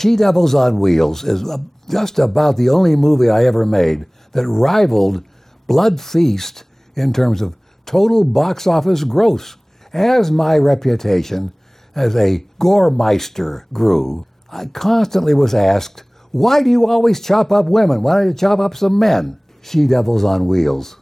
She Devils on Wheels is just about the only movie I ever made that rivaled Blood Feast in terms of total box office gross. As my reputation as a goremeister grew, I constantly was asked, why do you always chop up women? Why don't you chop up some men? She Devils on Wheels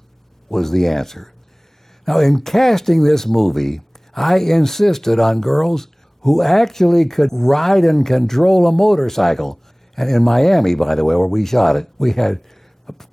was the answer. Now, in casting this movie, I insisted on girls who actually could ride and control a motorcycle. And in Miami, by the way, where we shot it, we had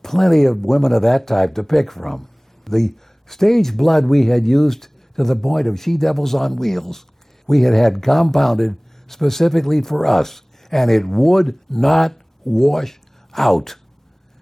plenty of women of that type to pick from. The stage blood we had used to the point of she devils on wheels, we had had compounded specifically for us, and it would not wash out.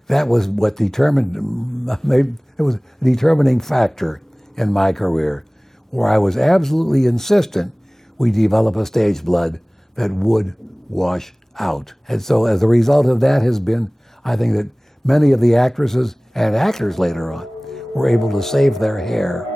That was what determined, it was a determining factor in my career, where I was absolutely insistent we develop a stage blood that would wash out. And so, as a result of that, has been, I think that many of the actresses and actors later on were able to save their hair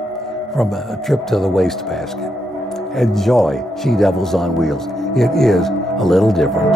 from a trip to the wastebasket. Enjoy She Devils on Wheels. It is a little different.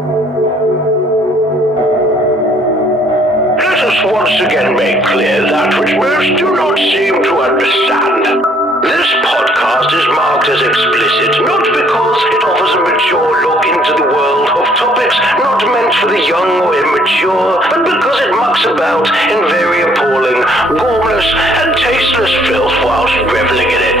Let us once again make clear that which most do not seem to understand. This podcast is marked as explicit not because it offers a mature look into the world of topics not meant for the young or immature, but because it mucks about in very appalling, gormless, and tasteless filth whilst reveling in it.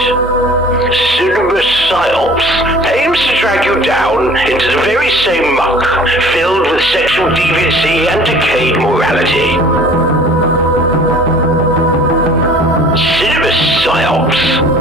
Cinema Psyops aims to drag you down into the very same muck, filled with sexual deviancy and decayed morality. Cinema Psyops.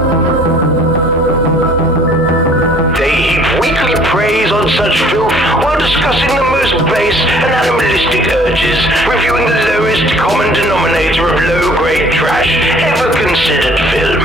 On such filth while discussing the most base and animalistic urges, reviewing the lowest common denominator of low-grade trash ever considered film.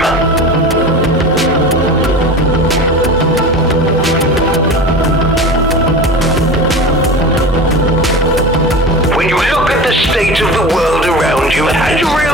When you look at the state of the world around you and you realize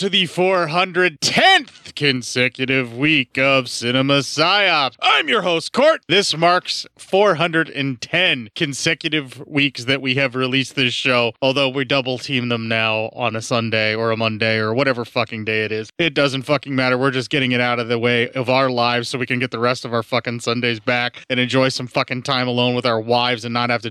to the 410th consecutive week of Cinema Psyop. I'm your host, Court. This marks 410 consecutive weeks that we have released this show, although we double team them now on a Sunday or a Monday or whatever fucking day it is. It doesn't fucking matter. We're just getting it out of the way of our lives so we can get the rest of our fucking Sundays back and enjoy some fucking time alone with our wives and not have to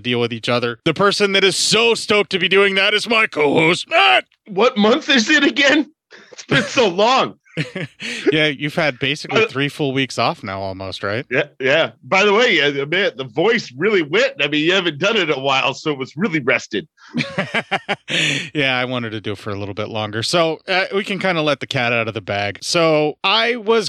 deal with each other. The person that is so stoked to be doing that is my co host, Matt. What month is it again? It's been so long. yeah, you've had basically uh, three full weeks off now, almost, right? Yeah, yeah. By the way, yeah, man, the voice really went. I mean, you haven't done it in a while, so it was really rested. yeah, I wanted to do it for a little bit longer. So uh, we can kind of let the cat out of the bag. So I was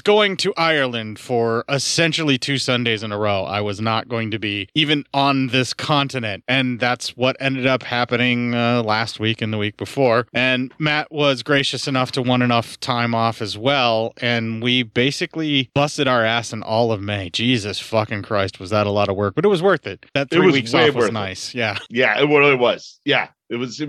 going to Ireland for essentially two Sundays in a row. I was not going to be even on this continent. And that's what ended up happening uh, last week and the week before. And Matt was gracious enough to want enough time off as well. And we basically busted our ass in all of May. Jesus fucking Christ, was that a lot of work? But it was worth it. That It three was weeks off was worth it. nice. Yeah. Yeah, it really was. Yeah, it was. It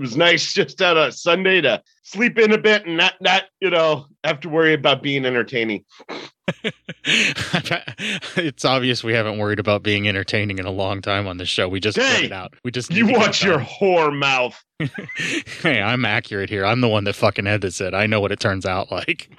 was nice just on a Sunday to sleep in a bit and not, not, you know, have to worry about being entertaining. it's obvious we haven't worried about being entertaining in a long time on this show. We just put Hey, it out. We just You to get it watch your whore mouth. hey, I'm accurate here. I'm the one that fucking edits it. I know what it turns out like.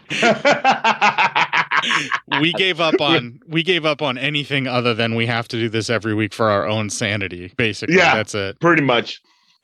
we gave up on we gave up on anything other than we have to do this every week for our own sanity. Basically, Yeah. that's it. Pretty much.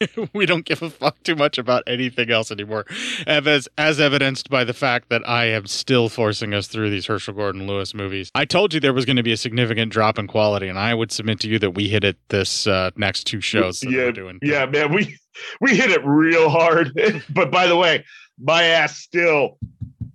we don't give a fuck too much about anything else anymore. As as evidenced by the fact that I am still forcing us through these Herschell Gordon Lewis movies. I told you there was going to be a significant drop in quality, and I would submit to you that we hit it this uh, next two shows that yeah, we're doing. yeah, man, we we hit it real hard. but by the way, my ass still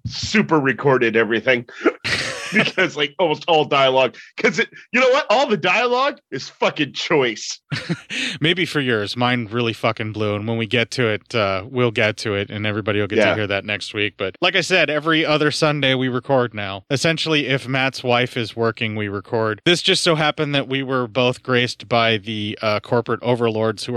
super recorded everything because like almost all dialogue. Because it, you know what? All the dialogue is fucking choice. Maybe for yours, mine really fucking blew. And when we get to it, uh, we'll get to it, and everybody will get Yeah. to hear that next week. But like I said, every other Sunday we record now. Essentially, if Matt's wife is working, we record. This just so happened that we were both graced by the uh, corporate overlords who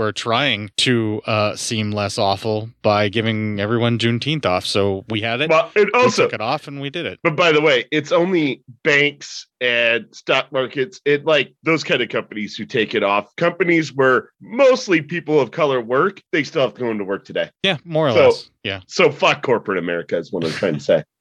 are trying to uh, seem less awful by giving everyone Juneteenth off. So we had it. But it we also, took it off, and we did it. but by the way, it's only banks and stock markets, it like those kind of companies who take it off. Companies where mostly people of color work, they still have to go into work today. Yeah, more or So- less. Yeah. So fuck corporate America is what I'm trying to say.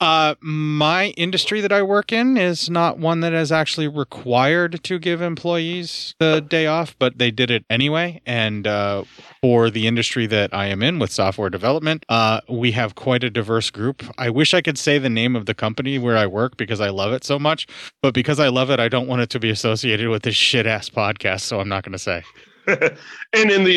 Uh, my industry that I work in is not one that is actually required to give employees the day off, but they did it anyway. And uh, for the industry that I am in with software development, uh, we have quite a diverse group. I wish I could say the name of the company where I work because I love it so much, but because I love it, I don't want it to be associated with this shit ass podcast. So I'm not going to say. and in the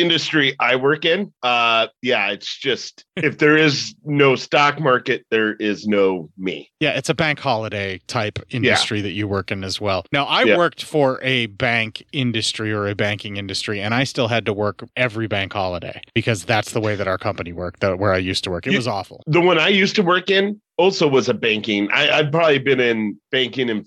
industry I work in, uh, yeah, it's just if there is no stock market, there is no me. Yeah, it's a bank holiday type industry that you work in as well. Now, I Yeah. worked for a bank industry or a banking industry, and I still had to work every bank holiday because that's the way that our company worked, that, where I used to work. It You- was awful. The one I used to work in also was a banking. I, I've probably been in banking and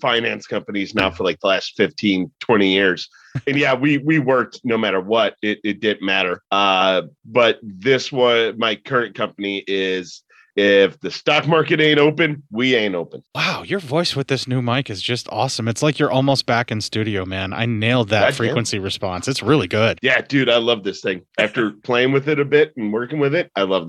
finance companies now for like the last 15, 20 years. And yeah, we we worked no matter what. It it didn't matter. Uh, but this one, my current company is if the stock market ain't open, we ain't open. Wow, your voice with this new mic is just awesome. It's like you're almost back in studio, man. I nailed that Goddamn. frequency response. It's really good. Yeah, dude, I love this thing. After playing with it a bit and working with it, I love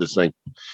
this thing.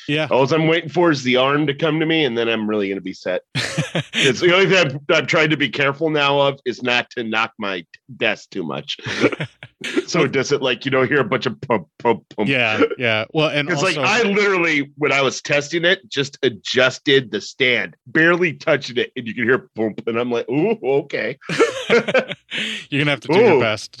Yeah. All I'm waiting for is the arm to come to me, and then I'm really going to be set. It's the only thing i am tried to be careful now of is not to knock my desk too much. so it doesn't like you don't hear a bunch of pump, pump, pump. yeah, yeah. Well, and It's also, like I literally, when I was testing it, just adjusted the stand, barely touching it, and you can hear bump, and I'm like, "Ooh, okay, you're gonna have to do your best,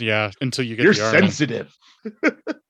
yeah, until you get you're sensitive."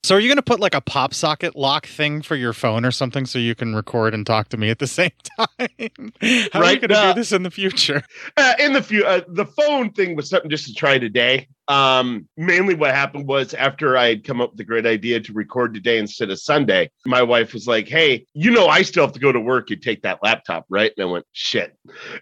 So are you going to put like a pop socket lock thing for your phone or something so you can record and talk to me at the same time? How are you Right, going to uh, do this in the future? Uh, in the few, uh, the phone thing was something just to try today. Um, mainly what happened was after I had come up with a great idea to record today instead of Sunday, my wife was like, Hey, you know, I still have to go to work and take that laptop, right? And I went, shit.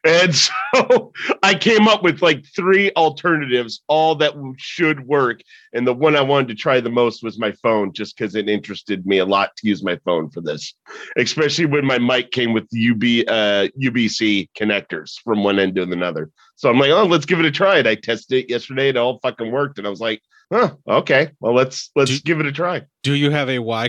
And so I came up with like three alternatives, all that should work. And the one I wanted to try the most was my phone, just because it interested me a lot to use my phone for this, especially when my mic came with UB, uh, UBC connectors from one end to another. So I'm like, oh, let's give it a try. And I tested it yesterday. It all fucking worked. And I was like, huh, okay, well, let's let's Do- give it a try. Do you have a Y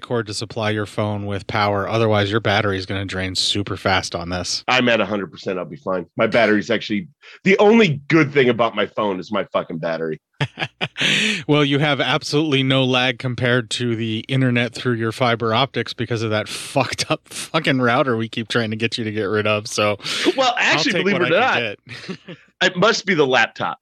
cord to supply your phone with power? Otherwise, your battery is going to drain super fast on this. I'm at 100%. I'll be fine. My battery's actually the only good thing about my phone is my fucking battery. well, you have absolutely no lag compared to the internet through your fiber optics because of that fucked up fucking router we keep trying to get you to get rid of. So, Well, actually, believe it or not, it must be the laptop,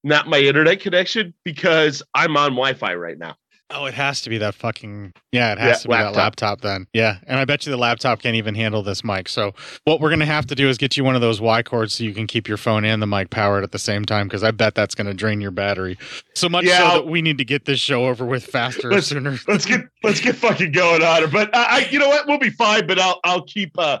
not my internet connection, because I'm on Wi-Fi right now. Oh, it has to be that fucking yeah. It has Yeah, to be that laptop. laptop then. Yeah, and I bet you the laptop can't even handle this mic. So what we're gonna have to do is get you one of those Y cords so you can keep your phone and the mic powered at the same time because I bet that's gonna drain your battery so much Yeah, so I'll- that we need to get this show over with faster Let's- sooner. Let's get let's get fucking going on it. But I, I, you know what, we'll be fine. But I'll I'll keep uh,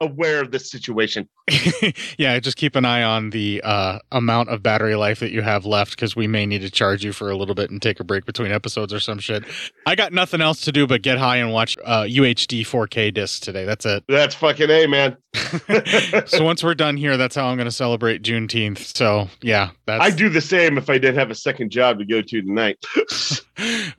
aware of this situation. yeah, just keep an eye on the uh, amount of battery life that you have left because we may need to charge you for a little bit and take a break between episodes or some shit. I got nothing else to do but get high and watch uh, UHD 4K discs today. That's it. That's fucking a man. so once we're done here, that's how I'm going to celebrate Juneteenth. So yeah, that's I do the same if I did have a second job to go to tonight.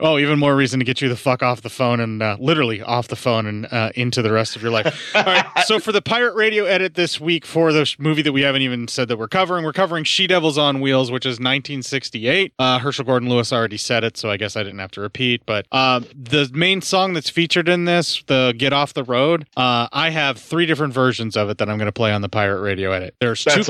oh, even more reason to get you the fuck off the phone and uh, literally off the phone and uh, into the rest of your life. All right. So for the pirate radio edit this week for the movie that we haven't even said that we're covering, we're covering She Devils on Wheels, which is 1968. Uh, Herschell Gordon Lewis already said it, so I guess I didn't have to repeat. But uh, the main song that's featured in this, the Get Off the Road, uh, I have three different versions of it that I'm going to play on the pirate radio edit. There's two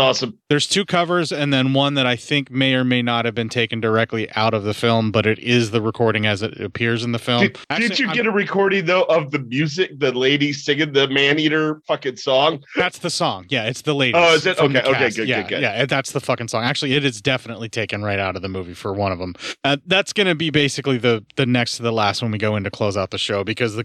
awesome. there's two covers and then one that I think may or may not have been taken directly out of the film, but it is the recording as it appears in the film. Did, Actually, did you I'm- get a recording though of the music, the lady singing the man eater fucking song? That's the song. Yeah, it's the ladies. Oh, is it? Okay, okay, good, yeah, good, good. Yeah, that's the fucking song. Actually, it is definitely taken right out of the movie for one of them. Uh, that's going to be basically the the next to the last when we go in to close out the show because the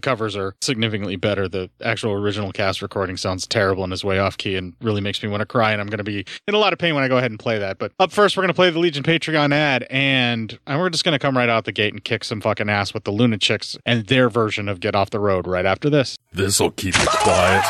covers are significantly better. The actual original cast recording sounds terrible and is way off key and really makes me want to cry. And I'm going to be in a lot of pain when I go ahead and play that. But up first, we're going to play the Legion Patreon ad, and, and we're just going to come right out the gate and kick some fucking ass with the Lunatics and their version of Get Off the Road right after this. This'll keep it quiet.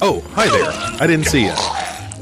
Oh, hi there. I didn't see you.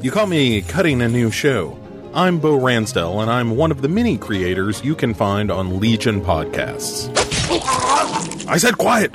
You caught me cutting a new show. I'm Bo Ransdell, and I'm one of the many creators you can find on Legion Podcasts. I said quiet!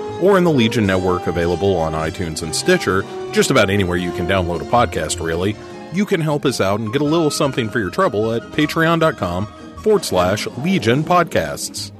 or in the Legion Network available on iTunes and Stitcher, just about anywhere you can download a podcast, really, you can help us out and get a little something for your trouble at patreon.com forward slash Legion Podcasts.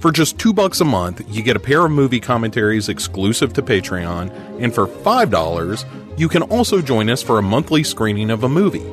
For just two bucks a month, you get a pair of movie commentaries exclusive to Patreon, and for five dollars, you can also join us for a monthly screening of a movie.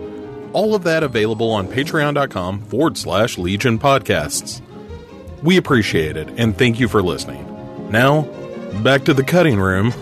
All of that available on patreon.com forward slash Legion Podcasts. We appreciate it, and thank you for listening. Now, back to the cutting room.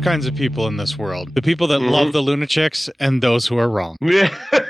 Two kinds of people in this world the people that Mhm. love the lunatics and those who are wrong. Yeah.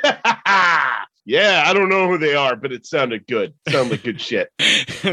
yeah, I don't know who they are, but it sounded good. Sounded like good shit.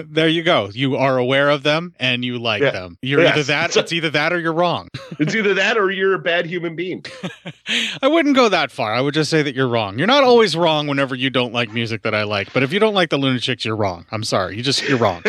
there you go. You are aware of them and you like Yeah. them. You're Yes. either that, So- it's either that or you're wrong. It's either that or you're a bad human being. I wouldn't go that far. I would just say that you're wrong. You're not always wrong whenever you don't like music that I like. But if you don't like the lunatics, you're wrong. I'm sorry. You just you're wrong.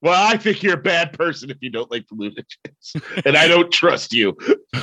well, I think you're a bad person if you don't like the lunatics, and I don't trust you.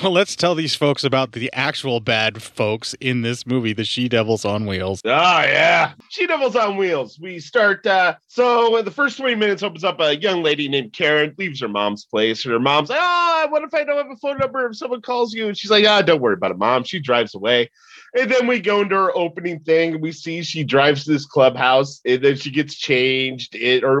well, let's tell these folks about the actual bad folks in this movie, the She Devils on Wheels. Ah, Oh yeah, She Devils on Wheels. We start. uh So the first twenty minutes opens up a young lady named Karen leaves her mom's place, and her mom's like, "Oh, what if I don't have a phone number if someone calls you?" And she's like, "Ah, don't worry about it, mom." She drives away. And then we go into her opening thing, and we see she drives to this clubhouse, and then she gets changed. It or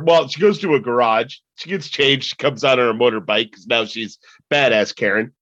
well, she goes to a garage. She gets changed. She comes out on her motorbike because now she's badass Karen.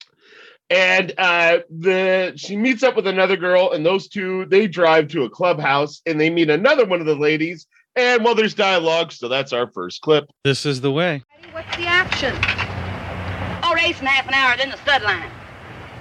And uh, the she meets up with another girl, and those two they drive to a clubhouse, and they meet another one of the ladies. And well, there's dialogue, so that's our first clip. This is the way. What's the action? Oh, racing half an hour, then the stud line.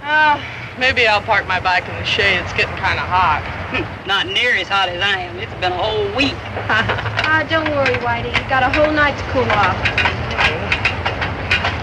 Oh, maybe I'll park my bike in the shade. It's getting kind of hot. Hmm, Not near as hot as I am. It's been a whole week. Ah, don't worry, Whitey. You got a whole night to cool off.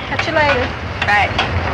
Catch you later. Right.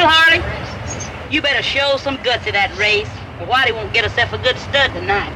Little Harley, you better show some guts at that race, or Whitey won't get herself a good stud tonight.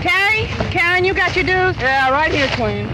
Carrie? Karen, you got your dues? Yeah, right here, Queen.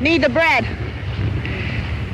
Need the bread.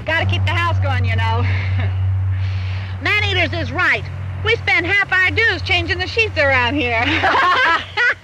Gotta keep the house going, you know. Man Eaters is right. We spend half our dues changing the sheets around here.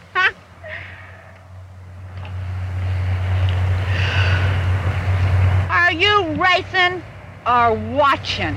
Are you racing or watching?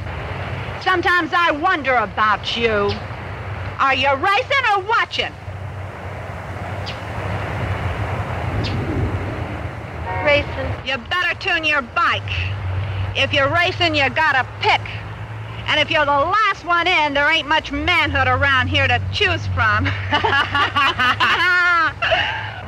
Sometimes I wonder about you. Are you racing or watching? Racing. You better tune your bike. If you're racing, you gotta pick. And if you're the last one in, there ain't much manhood around here to choose from.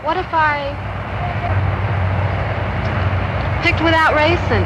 what if I picked without racing?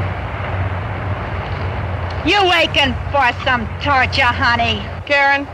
You aching for some torture, honey. Karen,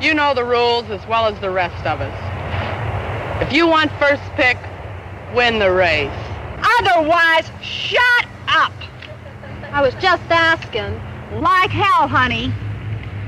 you know the rules as well as the rest of us. If you want first pick, win the race. Otherwise, shut up. I was just asking. Like hell, honey.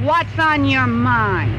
What's on your mind?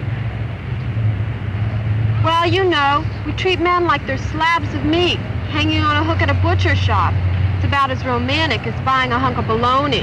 Well, you know, we treat men like they're slabs of meat hanging on a hook at a butcher shop. It's about as romantic as buying a hunk of bologna.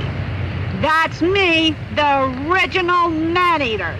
That's me, the original man-eater.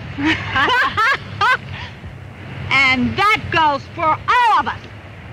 and that goes for all of us.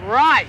Right.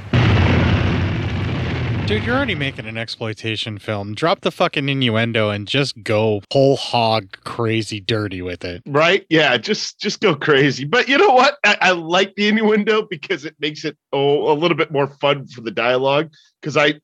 Dude, you're already making an exploitation film. Drop the fucking innuendo and just go whole hog crazy dirty with it. Right? Yeah, just just go crazy. But you know what? I, I like the innuendo because it makes it oh, a little bit more fun for the dialogue. Because I,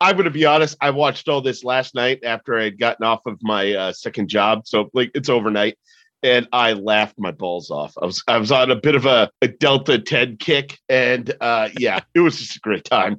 I'm going to be honest. I watched all this last night after I had gotten off of my uh, second job, so like it's overnight, and I laughed my balls off. I was I was on a bit of a, a Delta Ten kick, and uh, yeah, it was just a great time.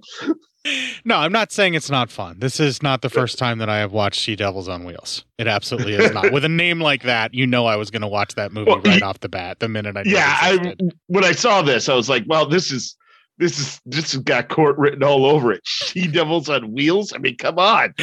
No, I'm not saying it's not fun. This is not the first time that I have watched She Devils on Wheels. It absolutely is not. With a name like that, you know I was going to watch that movie Well, right y- off the bat. The minute I yeah, I when I saw this, I was like, well, this is this is this has got court written all over it. She devils on wheels. I mean, come on.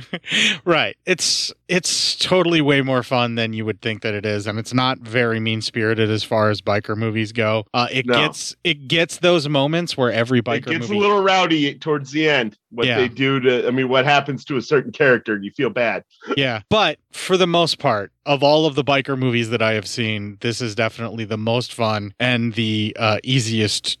right. It's it's totally way more fun than you would think that it is, and it's not very mean spirited as far as biker movies go. Uh, it No. gets it gets those moments where every It biker gets movie a little rowdy towards the end. What Yeah. they do to, I mean, what happens to a certain character, and you feel bad. yeah. But for the most part, of all of the biker movies that I have seen, this is definitely the most fun and the uh, easiest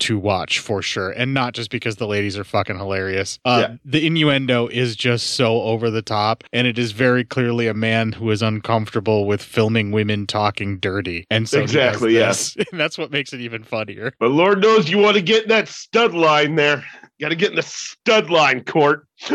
to watch for sure. And not just because the ladies are fucking hilarious. Uh, Yeah. The innuendo is just so over the top, and it is very clearly a man who is uncomfortable with filming women talking dirty. And so Exactly, yes. That's what makes it even funnier. But Lord knows you want to get in that stud line there. Got to get in the stud line court.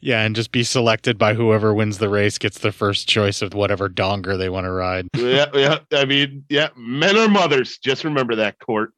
yeah, and just be selected by whoever wins the race gets the first choice of whatever donger they want to ride. yeah, yeah. I mean, yeah, men are mothers. Just remember that, Court.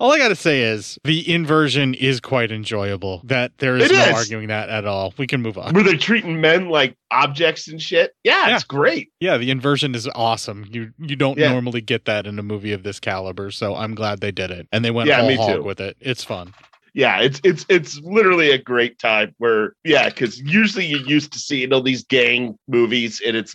All I got to say is the inversion is quite enjoyable. That there is It no is. arguing that at all. We can move on. Were they treating men like objects and shit? Yeah, it's great. Yeah, the inversion is awesome. You you don't Yeah. normally get that in a movie of this caliber, so I'm glad they did it. And they went Yeah, all hog too. with it. It's fun. Yeah, it's it's it's literally a great time where yeah, because usually you used to see you know these gang movies and it's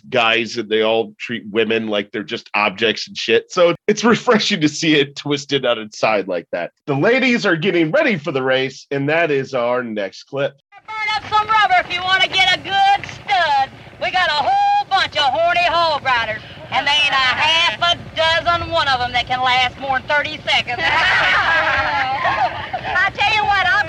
guys and they all treat women like they're just objects and shit. So it's refreshing to see it twisted on its side like that. The ladies are getting ready for the race, and that is our next clip. Burn up some rubber if you want to get a good stud. We got a whole bunch of horny hog riders, and there ain't a half a dozen one of them that can last more than 30 seconds. I tell you what, I'll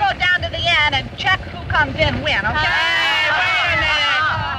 go down to the end and check who comes in win, okay?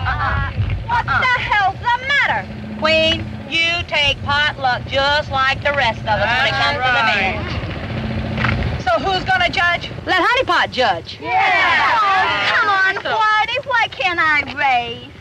Uh-uh. What the hell's the matter? Queen, you take potluck just like the rest of us when it comes to the men. So who's gonna judge? Let Honey Pot judge. Yeah. Oh, come on, Whitey. Why can't I race?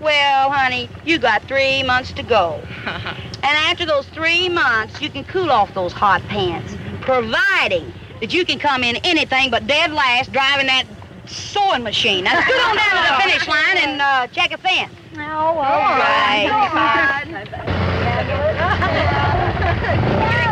Well, honey, you got three months to go. and after those three months, you can cool off those hot pants, providing that you can come in anything but dead last driving that sewing machine. Now, scoot on down to the finish line and uh, check a fence. Oh, all right.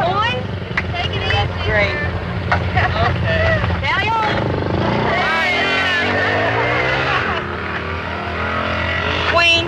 Boys, take it easy. Great. Okay. Tally on. Queen,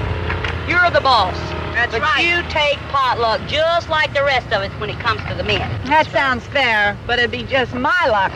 you're the boss. That's but right. you take potluck just like the rest of us when it comes to the men. That sounds fair, but it'd be just my luck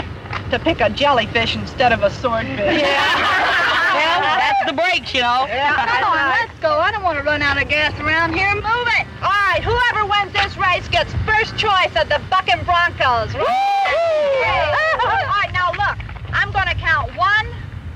to pick a jellyfish instead of a swordfish. Well, that's the breaks, you know. Come on, let's go. I don't want to run out of gas around here. Move it. All right, whoever wins this race gets first choice of the Bucking Broncos. Woo! All right, now look. I'm going to count one,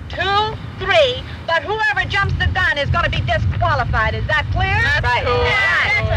two, three, but whoever jumps the gun is going to be disqualified. Is that clear? That's right.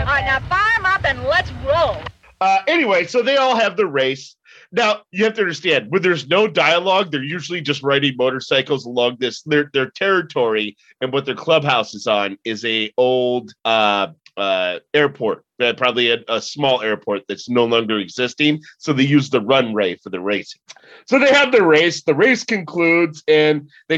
All right, now fire 'em up and let's roll. Uh, anyway, so they all have the race. Now you have to understand when there's no dialogue, they're usually just riding motorcycles along this their their territory, and what their clubhouse is on is a old uh, uh, airport, uh, probably a, a small airport that's no longer existing. So they use the runway for the racing. So they have the race. The race concludes, and they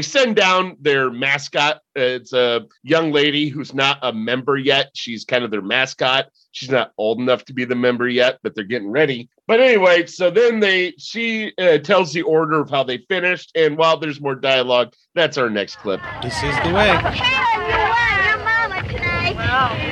send down their mascot. It's a young lady who's not a member yet. She's kind of their mascot. She's not old enough to be the member yet, but they're getting ready. But anyway, so then they she uh, tells the order of how they finished, and while there's more dialogue, that's our next clip. This is the way. Karen, you won your mama tonight.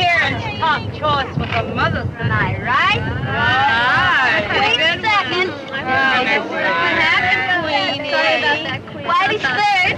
Karen's top choice with the mothers tonight, right? Right. Wait a second. Sorry about that, Queen. Whitey's third.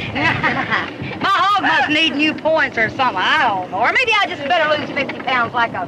My hog must need new points or something. I don't know. Or maybe I just better lose 50 pounds like a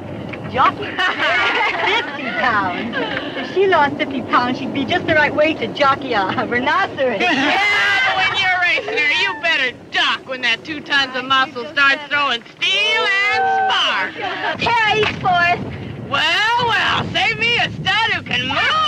jockey. 50 pounds. If she lost 50 pounds, she'd be just the right weight to jockey a rhinoceros. when you're racing her, you better duck when that two tons of muscle starts throwing steel and spark. Terry's fourth. Well, well, save me a stud who can move.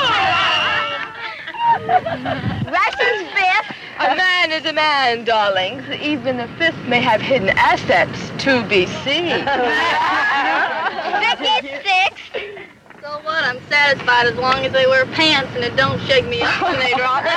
Russian's fifth. A man is a man, darlings. Even the fifth may have hidden assets to be seen. Vicky's sixth. So what? I'm satisfied as long as they wear pants and it don't shake me up when they drop.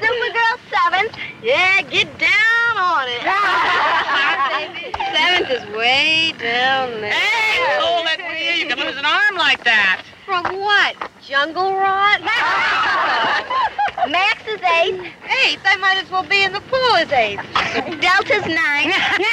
Supergirl seventh. yeah, get down on it. Seventh is way down there. Hey, hold it, will you? You can lose an arm like that. From what? Jungle rot? Max is eighth. Eighth? I might as well be in the pool as eighth. Delta's ninth.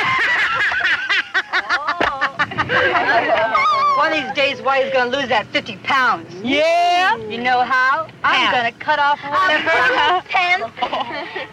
Oh. One of these days, Whitey's gonna lose that 50 pounds. Yeah. You know how? I'm gonna cut off one of her. Tenth.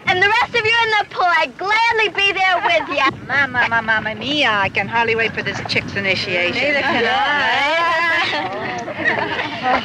And the rest of you in the pool, I'd gladly be there with you. Mama, mama, mama mia, I can hardly wait for this chick's initiation. Neither can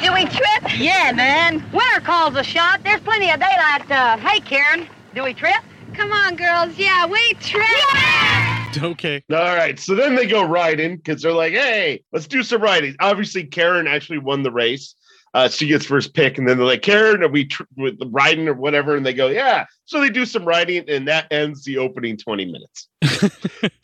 Do we trip? Yeah, man. Winter calls a shot. There's plenty of daylight. Uh, hey, Karen, do we trip? Come on, girls. Yeah, we trip. Okay. All right, so then they go riding because they're like, "Hey, let's do some riding." Obviously, Karen actually won the race. Uh, she gets first pick, and then they're like, Karen, are we tr- with the riding or whatever? And they go, yeah. So they do some writing, and that ends the opening 20 minutes.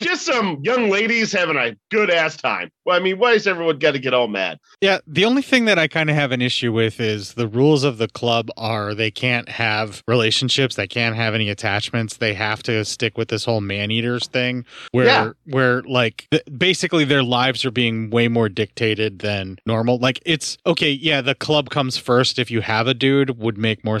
Just some young ladies having a good ass time. Well, I mean, why is everyone got to get all mad? Yeah, the only thing that I kind of have an issue with is the rules of the club are they can't have relationships, they can't have any attachments. They have to stick with this whole man eaters thing where Yeah. where like th- basically their lives are being way more dictated than normal. Like it's okay, yeah, the club comes first if you have a dude would make more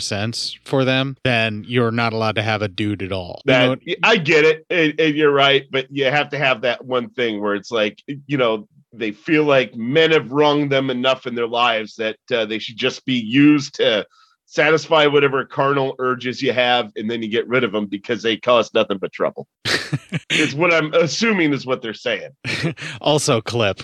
sense for them than you're not allowed to have a dude at all. You know, I get it, and, and you're right, but you have to have that one thing where it's like, you know, they feel like men have wronged them enough in their lives that uh, they should just be used to satisfy whatever carnal urges you have, and then you get rid of them because they cause nothing but trouble. is what I'm assuming is what they're saying. also clip.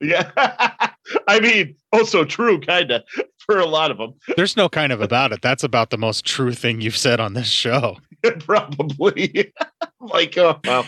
Yeah, I mean, also true, kind of for a lot of them. There's no kind of about it. That's about the most true thing you've said on this show. Probably. like, oh, well.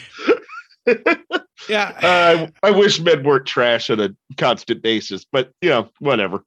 yeah. Uh, I, I wish men weren't trash on a constant basis, but you know, whatever.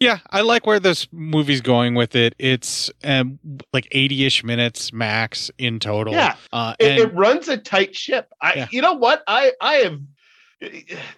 Yeah, I like where this movie's going with it. It's um, like 80-ish minutes max in total. Yeah. Uh, It, and it runs a tight ship. I, you know what? I, I have.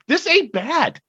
This ain't bad.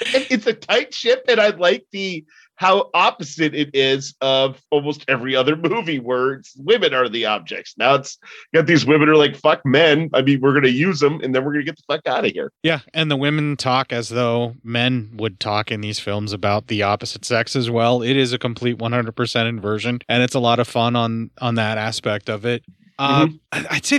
It's a tight ship, and I like the how opposite it is of almost every other movie where women are the objects. Now it's got these women are like fuck men. I mean, we're gonna use them, and then we're gonna get the fuck out of here. yeah, and the women talk as though men would talk in these films about the opposite sex as well. It is a complete 100% inversion, and it's a lot of fun on on that aspect of it. Uh, I- I'd say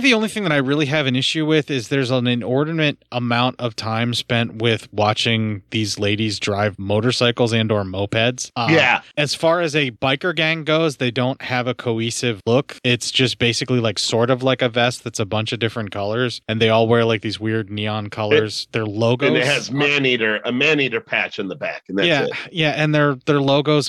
the only thing that I really have an issue with is there's an inordinate amount of time spent with watching these ladies drive motorcycles and or mopeds. Uh, Yeah. As far as a biker gang goes, they don't have a cohesive look. It's just basically like sort of like a vest that's a bunch of different colors, and they all wear like these weird neon colors. Their logos And it has man eater, a man eater patch in the back, and that's yeah, it. yeah, and their their logos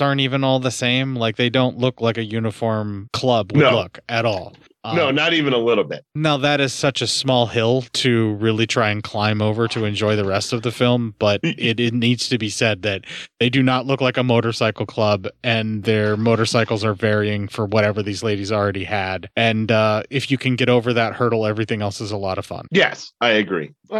aren't even all the same. Like they don't look like a uniform club would No. look at all. No, Um, not even a little bit. now that is such a small hill to really try and climb over to enjoy the rest of the film, but it, it needs to be said that they do not look like a motorcycle club, and their motorcycles are varying for whatever these ladies already had. And uh, if you can get over that hurdle, everything else is a lot of fun. Yes, I agree. All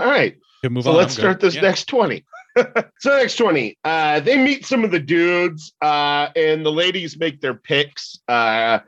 right. So on, let's I'm good. start this Yeah. next 20. so next 20. Uh they meet some of the dudes uh and the ladies make their picks. Uh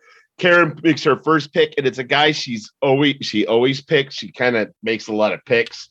Karen makes her first pick, and it's a guy she's always she always picks. She kind of makes a lot of picks.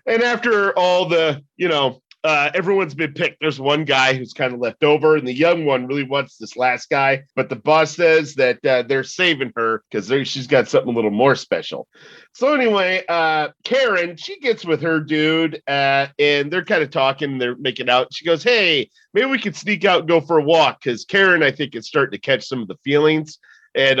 And after all the, you know, uh, everyone's been picked. There's one guy who's kind of left over, and the young one really wants this last guy. But the boss says that uh, they're saving her because she's got something a little more special. So anyway, uh, Karen, she gets with her dude, uh, and they're kind of talking. They're making out. She goes, "Hey, maybe we could sneak out and go for a walk," because Karen, I think, is starting to catch some of the feelings. And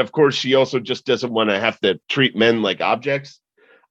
of course, she also just doesn't want to have to treat men like objects.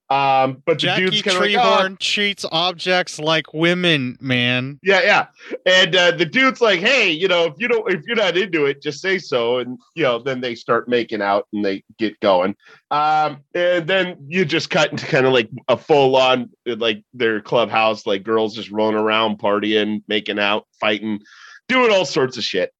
Um, but the Jackie dude's kind of like, "Oh, treats objects like women, man. yeah, yeah. And uh, the dude's like, "Hey, you know, if you don't, if you're not into it, just say so." And you know, then they start making out and they get going. Um, and then you just cut into kind of like a full on, like their clubhouse, like girls just rolling around, partying, making out, fighting, doing all sorts of shit.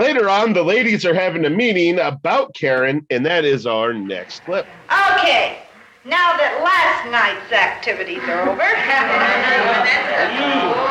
Later on, the ladies are having a meeting about Karen, and that is our next clip. Okay, now that last night's activities are over,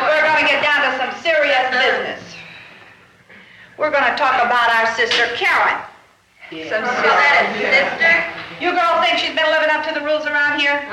we're going to get down to some serious business. We're going to talk about our sister Karen. Some sister? You girls think she's been living up to the rules around here?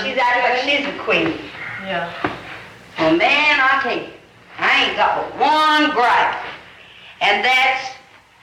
She's acting like she's a queen. Yeah. Well, man, I tell you, I ain't got but one gripe, and that's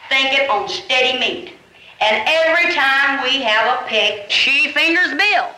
thinking on steady meat. And every time we have a pick, she fingers Bill.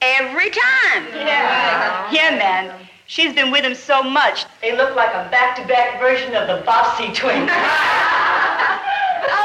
Every time. Yeah. Yeah, man. She's been with him so much, they look like a back-to-back version of the Bobbsey twins.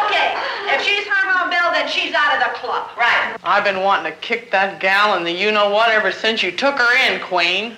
okay, if she's hung on Bill, then she's out of the club. Right. I've been wanting to kick that gal in the you know what ever since you took her in, Queen.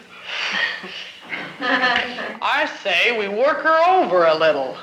I say we work her over a little.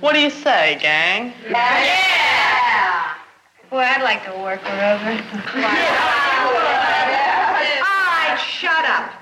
What do you say, gang? Yeah. Boy, I'd like to work her over. All right, shut up.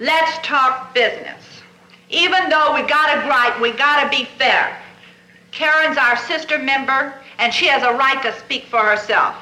Let's talk business. Even though we got a gripe, we gotta be fair. Karen's our sister member, and she has a right to speak for herself.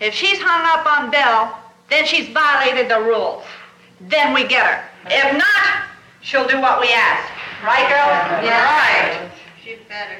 If she's hung up on Bill, then she's violated the rules. Then we get her. If not, she'll do what we ask. Right, girl? Yeah. Right. Better.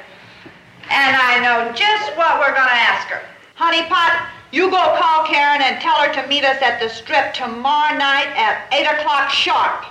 And I know just what we're gonna ask her. Honey Pot, you go call Karen and tell her to meet us at the strip tomorrow night at 8 o'clock sharp.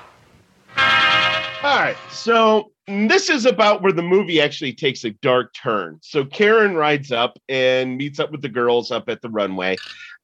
All right. So this is about where the movie actually takes a dark turn. So Karen rides up and meets up with the girls up at the runway,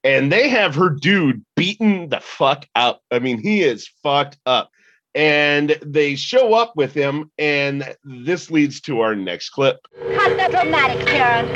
and they have her dude beaten the fuck up. I mean, he is fucked up. And they show up with him, and this leads to our next clip. Cut the dramatics, Karen.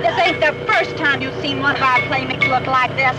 This ain't the first time you've seen one of our playmates look like this.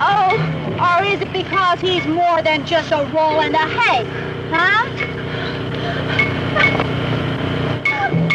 Oh, or is it because he's more than just a roll in the hay? Huh?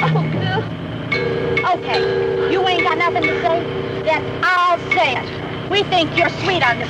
Oh, Okay, you ain't got nothing to say? Then I'll say it. We think you're sweet on this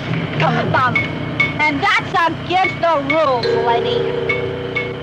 bum. And that's against the rules, lady.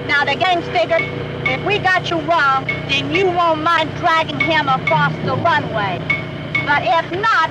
Now the game's figured. If we got you wrong, then you won't mind dragging him across the runway. But if not,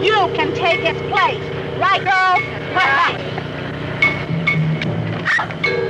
you can take his place. Right, girl? Right.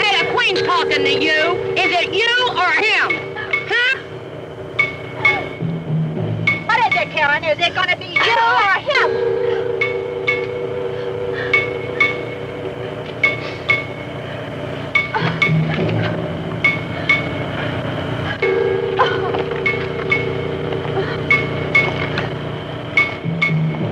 Hey, the queen's talking to you. Is it you or him? Huh? What is it, Karen? Is it gonna be you or him?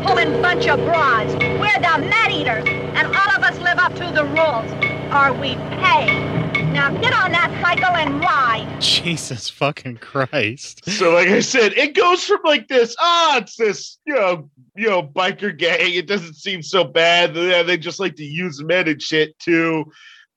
Daisy pulling bunch of broads. We're the man-eaters, and all of us live up to the rules, Are we paid? Now get on that cycle and ride. Jesus fucking Christ. So, like I said, it goes from like this, ah, it's this, you know, you know, biker gang. It doesn't seem so bad. Yeah, they just like to use men and shit too.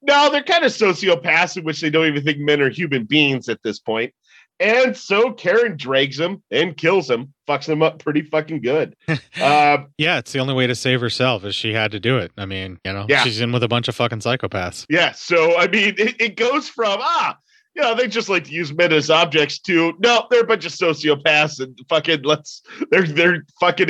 No, they're kind of sociopaths in which they don't even think men are human beings at this point. And so Karen drags him and kills him, fucks him up pretty fucking good. Uh, Yeah, it's the only way to save herself is she had to do it. I mean, you know, Yeah. she's in with a bunch of fucking psychopaths. Yeah, so I mean, it, it goes from ah, you know, they just like to use men as objects to no, they're a bunch of sociopaths and fucking let's they're they're fucking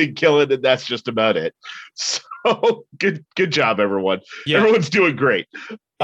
and killing, and that's just about it. So good good job, everyone. Yeah. Everyone's doing great.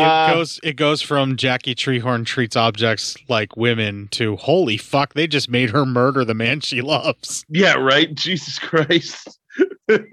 It Uh, goes it goes from Jackie Treehorn treats objects like women to holy fuck, they just made her murder the man she loves. Yeah, right. Jesus Christ. and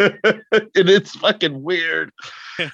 it's fucking weird.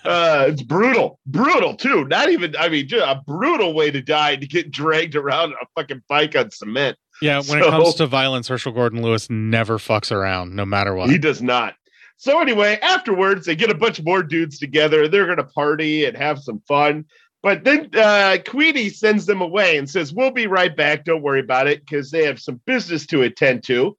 Uh, it's brutal, brutal too. Not even, I mean, just a brutal way to die to get dragged around a fucking bike on cement. Yeah, when So- it comes to violence, Herschell Gordon Lewis never fucks around, no matter what. He does not. So anyway, afterwards they get a bunch more dudes together. They're gonna party and have some fun. But then uh, Queenie sends them away and says, "We'll be right back. Don't worry about it, because they have some business to attend to."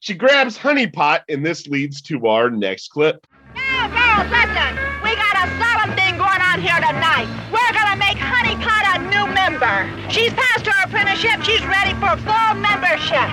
She grabs Honey Pot, and this leads to our next clip. Now, girls, listen. We got a solemn thing going on here tonight. We're gonna make Honey Pot a new member. She's passed her apprenticeship. She's ready for full membership.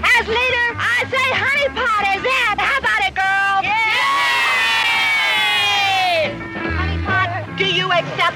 As leader, I say Honey Pot is in.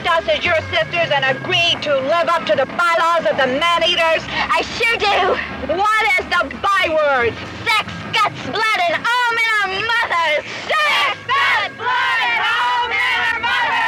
Accept us as your sisters and agree to live up to the bylaws of the man-eaters? I sure do. What is the byword? Sex, guts, blood, and all men are mothers. Sex, guts, blood, and all men are mothers.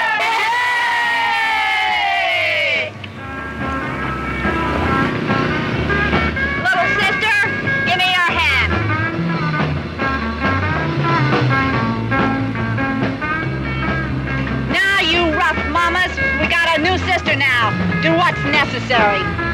New sister now. Do what's necessary.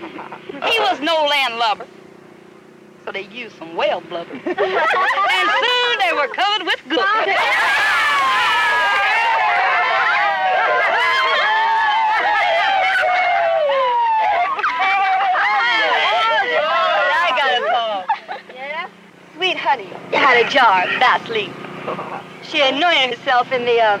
In the uh,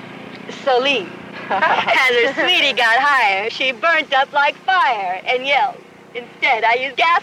saline. As her sweetie got higher, she burnt up like fire and yelled. Instead, I used gas.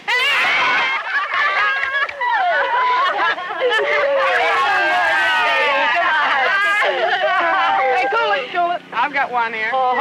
Hey, cool it, cool it. I've got one here. Oh,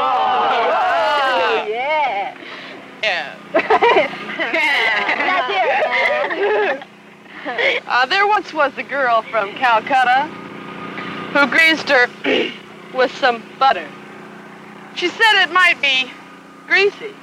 yeah. Yeah. Hear it. Uh, there once was a girl from Calcutta who greased her with some butter. She said it might be greasy,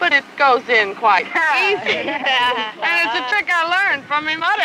but it goes in quite easy. and it's a trick I learned from my mother.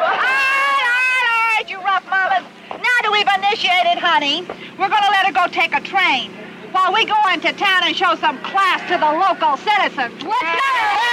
all right, all right, you rough mamas. Now that we've initiated honey, we're gonna let her go take a train while we go into town and show some class to the local citizens. Let's go! All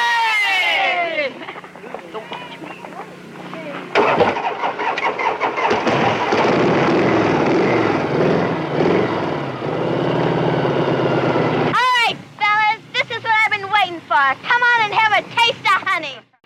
right, fellas, this is what I've been waiting for. Come on and have a taste of honey.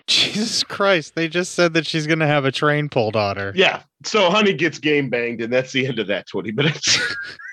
Jesus Christ! They just said that she's gonna have a train pulled on her. Yeah. So Honey gets game banged, and that's the end of that 20 minutes.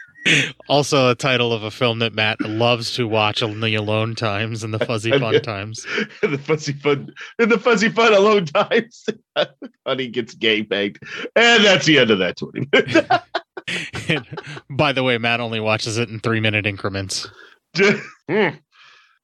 Also, a title of a film that Matt loves to watch in the alone times and the fuzzy fun times. the fuzzy fun in the fuzzy fun alone times. Honey gets game banged. And that's the end of that 20 minutes. By the way, Matt only watches it in three minute increments.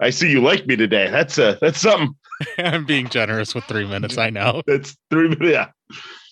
I see you like me today. That's uh that's something. I'm being generous with three minutes. I know. That's three minutes. Yeah.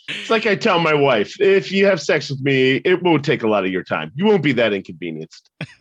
It's like I tell my wife, if you have sex with me, it won't take a lot of your time. You won't be that inconvenienced.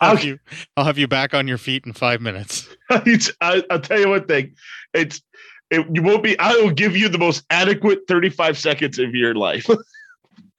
I'll have, you, I'll have you back on your feet in five minutes. I, I'll tell you one thing. It's it, you won't be. I will give you the most adequate 35 seconds of your life.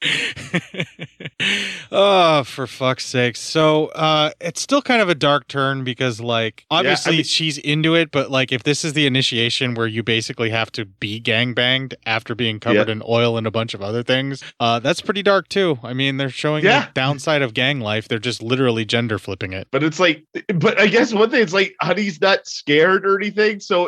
oh, for fuck's sake. So uh it's still kind of a dark turn because like obviously mean- she's into it, but like if this is the initiation where you basically have to be gangbanged after being covered Yeah. in oil and a bunch of other things, uh that's pretty dark too. I mean they're showing Yeah. the downside of gang life. They're just literally gender flipping it. but it's like, but I guess one thing it's like Honey's not scared or anything, so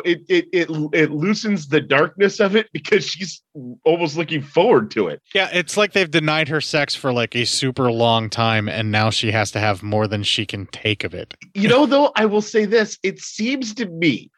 it it it it loosens the darkness of it because she's almost looking forward to it. Yeah, it's like they've denied her sex for like a super long time and now she has to have more than she can take of it. You know, though, I will say this: it seems to me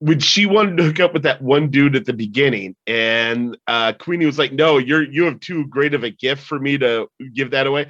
when she wanted to hook up with that one dude at the beginning, and uh, Queenie was like, "No, you're you have too great of a gift for me to give that away."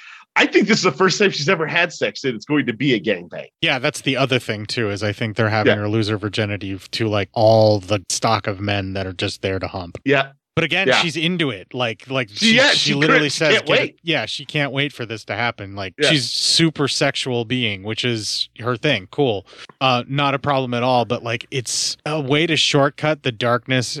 I think this is the first time she's ever had sex, and it's going to be a gangbang. Yeah, that's the other thing too, is I think they're having Yeah. her lose her virginity to like all the stock of men that are just there to hump. Yeah. But again, Yeah. she's into it. Like, like She- yeah, she, she literally couldn't- she says, can't wait. Yeah, she can't wait for this to happen. Like, Yeah. she's super sexual being, which is her thing. Cool, uh, not a problem at all. But like, it's a way to shortcut the darkness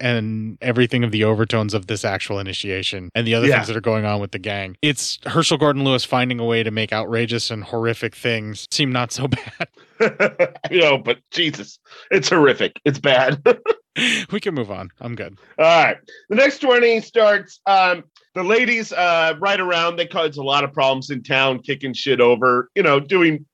and everything of the overtones of this actual initiation and the other things that are going on with the gang. It's Herschell Gordon Lewis finding a way to make outrageous and horrific things seem not so bad. you know, but Jesus, it's horrific. It's bad. we can move on. I'm good. All right. The next 20 starts. Um, the ladies uh, ride around. They cause a lot of problems in town, kicking shit over, you know, doing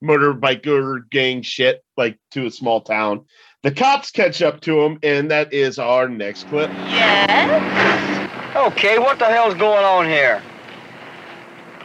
motorbiker gang shit like to a small town. The cops catch up to them, and that is our next clip. Yes? Okay, what the hell's going on here?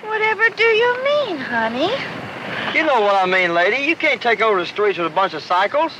Whatever do you mean, honey? You know what I mean, lady. You can't take over the streets with a bunch of cycles.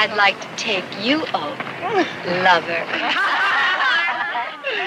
I'd like to take you over, lover.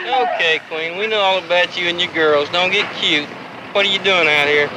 Okay, Queen, we know all about you and your girls. Don't get cute. What are you doing out here?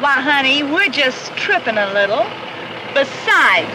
Why, honey, we're just tripping a little. Besides,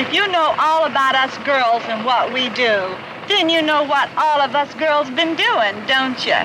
if you know all about us girls and what we do, then you know what all of us girls been doing, don't you?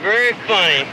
Very funny.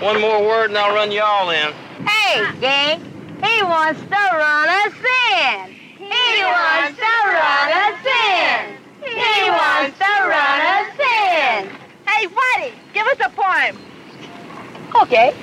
One more word and I'll run you all in. Hey, gang, he wants to run us in. He wants to run us in. He wants to run us in. Hey, Whitey, give us a poem. Okay.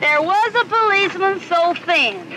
There was a policeman so thin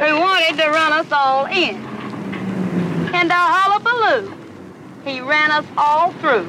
who wanted to run us all in. And a hullabaloo, he ran us all through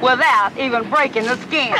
without even breaking the skin.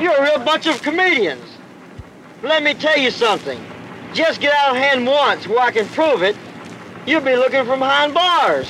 You're a real bunch of comedians. Let me tell you something. Just get out of hand once where I can prove it, you'll be looking from behind bars.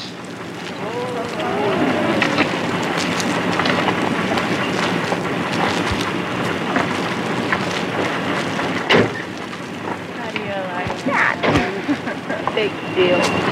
How do you like that? Big deal.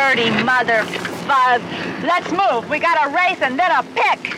Dirty mother fuzz. Let's move. We got a race and then a pick.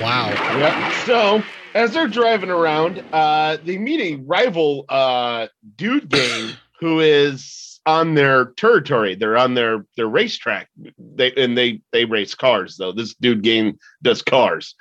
Wow. Yep. So as they're driving around, uh, they meet a rival uh, dude gang who is on their territory. They're on their their racetrack. They and they they race cars though. This dude gang does cars,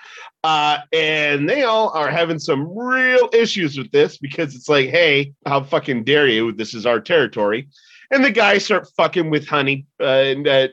uh, and they all are having some real issues with this because it's like, hey, how fucking dare you? This is our territory. And the guys start fucking with Honey uh, and uh,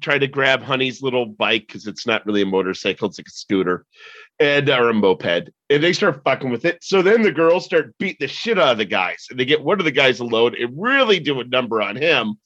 try to grab Honey's little bike because it's not really a motorcycle; it's like a scooter and or a moped, and they start fucking with it. So then the girls start beat the shit out of the guys, and they get one of the guys alone and really do a number on him.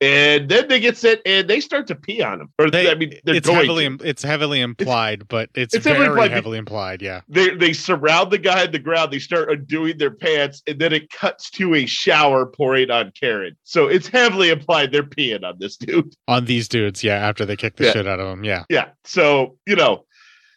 And then they get set and they start to pee on him. Or I mean, they're It's heavily to. it's heavily implied, but it's, it's heavily very implied. heavily implied. Yeah. They they surround the guy in the ground. They start undoing their pants, and then it cuts to a shower pouring on Karen. So it's heavily implied they're peeing on this dude. On these dudes, yeah. After they kick the Yeah. shit out of him, yeah. Yeah. So you know,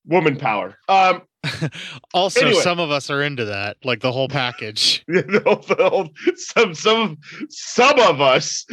woman power. Um. Also, Anyway. some of us are into that, like the whole package. You know, the whole- some some some of us.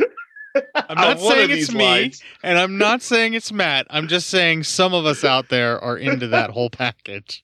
I'm not saying it's me, lines- and I'm not saying it's Matt. I'm just saying some of us out there are into that whole package.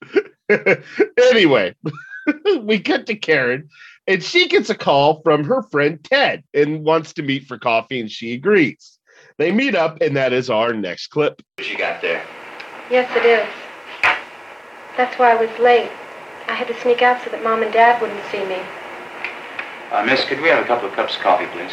anyway, we get to Karen, and she gets a call from her friend Ted and wants to meet for coffee, and she agrees. They meet up, and that is our next clip. What you got there? Yes, it is. That's why I was late. I had to sneak out so that Mom and Dad wouldn't see me. Uh, miss, could we have a couple of cups of coffee, please?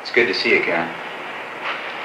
It's good to see you, Karen.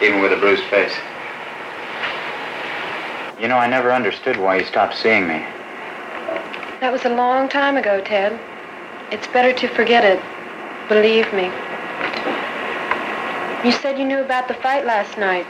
Even with a bruised face. You know, I never understood why you stopped seeing me. That was a long time ago, Ted. It's better to forget it. Believe me. You said you knew about the fight last night.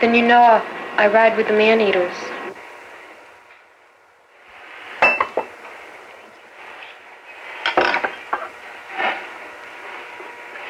Then you know I, I ride with the man-eaters.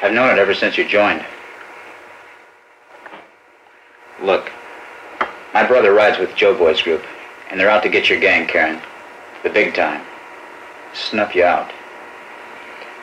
I've known it ever since you joined. Look, my brother rides with Joe Boy's group, and they're out to get your gang, Karen. The big time. Snuff you out.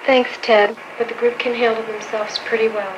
Thanks, Ted, but the group can handle themselves pretty well.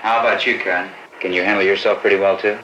How about you, Karen? Can you handle yourself pretty well, too?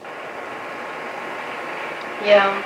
Yeah.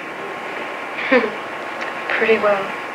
pretty well.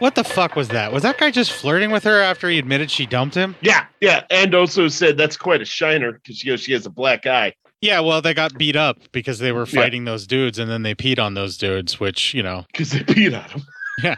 What the fuck was that? Was that guy just flirting with her after he admitted she dumped him? Yeah, yeah, and also said that's quite a shiner because she goes, she has a black eye. Yeah, well, they got beat up because they were Yeah. fighting those dudes, and then they peed on those dudes, which you know, because they peed on them. Yeah,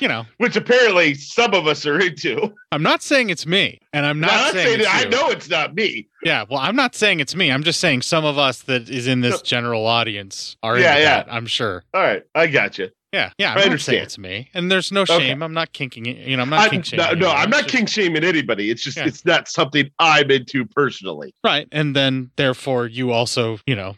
you know, which apparently some of us are into. I'm not saying it's me, and I'm not, I'm not saying, saying I know it's not me. Yeah, well, I'm not saying it's me. I'm just saying some of us that is in this general audience are Yeah, into yeah. that. I'm sure. All right, I got you. Yeah, yeah. I I'm saying understand. it's me, and there's no Okay. shame. I'm not kinking it. You know, I'm not I- kink shaming. no, no. I'm not just- king shaming anybody. It's just Yeah. it's not something I'm into personally. Right. And then therefore you also, you know,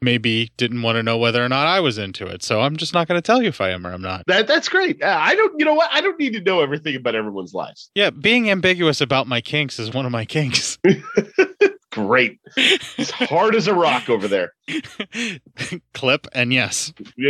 maybe didn't want to know whether or not I was into it. So I'm just not going to tell you if I am or I'm not. That that's great. Uh, I don't. You know what? I don't need to know everything about everyone's lives. Yeah, being ambiguous about my kinks is one of my kinks. Great. It's hard as a rock over there. Clip and yes.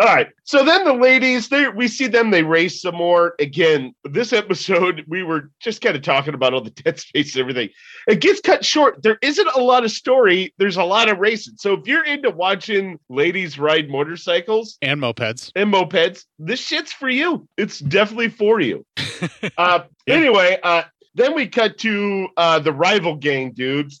All right. So then the ladies, they we see them, they race some more. Again, this episode, we were just kind of talking about all the dead space and everything. It gets cut short. There isn't a lot of story. There's a lot of racing. So if you're into watching ladies ride motorcycles and mopeds and mopeds, this shit's for you. It's definitely for you. uh, Anyway, uh, Then we cut to uh, the rival gang dudes.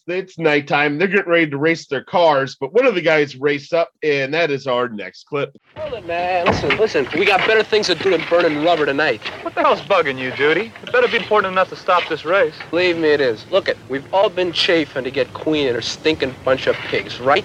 It's nighttime. They're getting ready to race their cars, but one of the guys race up, and that is our next clip. Hold it, man. Listen, listen. We got better things to do than burning rubber tonight. What the hell's bugging you, Duty? It better be important enough to stop this race. Believe me, it is. Look it, we've all been chafing to get Queen and her stinking bunch of pigs, right?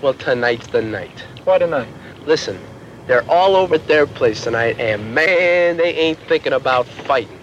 Well, tonight's the night. Why tonight? Listen, they're all over at their place tonight, and man, they ain't thinking about fighting.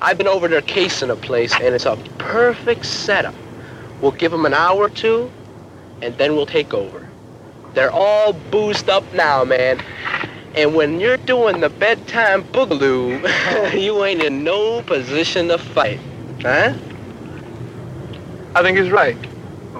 I've been over their case in a place, and it's a perfect setup. We'll give them an hour or two, and then we'll take over. They're all boozed up now, man. And when you're doing the bedtime boogaloo, you ain't in no position to fight. Huh? I think he's right.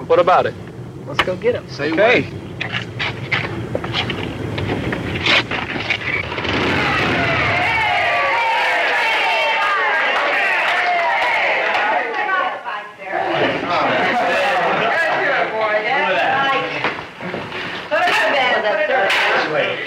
What about it? Let's go get him. Say Okay.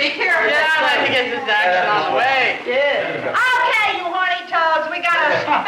Be careful. Yeah, let's get this action on the way. Okay, you horny toads, we got a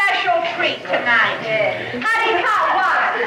treat tonight. Honey hot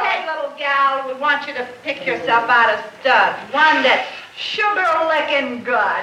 Okay, little gal, we want you to pick yourself out a stud. One that's sugar licking good.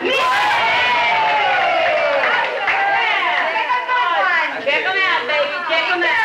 Check 'em out, baby. Check 'em out.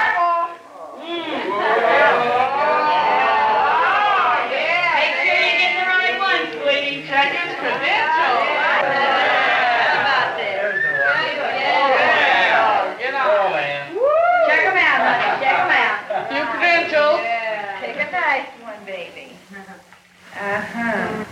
Uh-huh.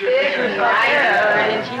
Big fire, isn't she?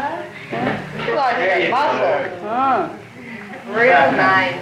Like muscle. Real nice.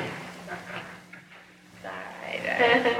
That's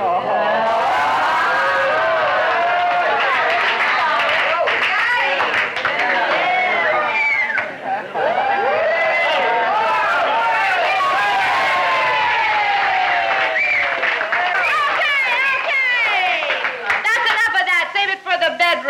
enough of that. Save it for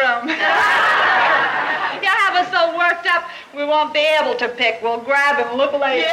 the bedroom. You'll have us so worked up, we won't be able to pick. We'll grab and look later.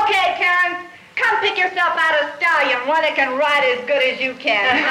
okay, Karen. Come pick yourself out a stallion, one that can ride as good as you can.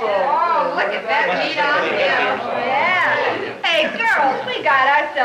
Oh, look at that meat on him. Yeah. Hey, girls, we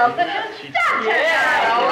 got ourselves a new stud tonight.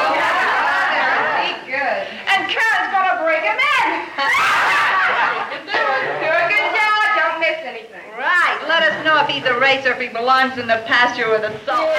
Be good. And Karen's gonna bring him in. Do a good job. Don't miss anything. Right. Let us know if he's a racer, if he belongs in the pasture with a salt.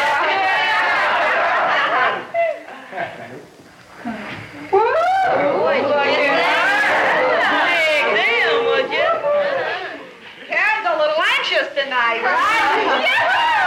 Karen's a little anxious tonight, right?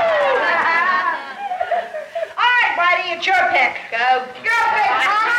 All right, Whitey, it's your pick. Go. Go, big mama.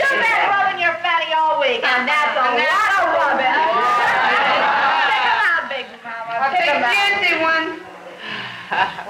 You've been rubbing your fatty all week, and that's a lot of rubbing. Pick 'em out, big mama. I'll Pick take 'em a out. fancy one.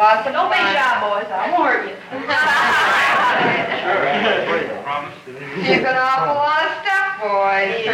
Well, don't be shy, boys. I won't hurt you. You've got an awful lot of stuff, boys.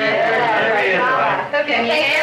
Okay,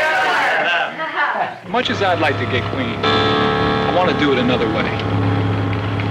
Much as I'd like to get Queen, I want to do it another way.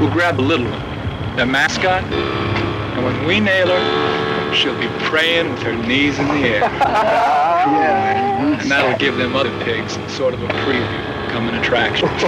We'll grab the little one, the mascot, and when we nail her, she'll be praying with her knees in the air. And that'll give them other pigs sort of a preview, coming attraction.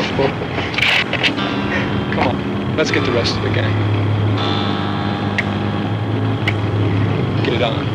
Come on, let's get the rest of the gang. Get it on.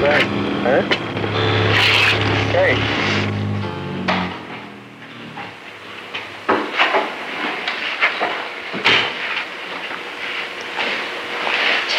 Right. Huh? Hey.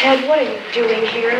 Ted, what are you doing here?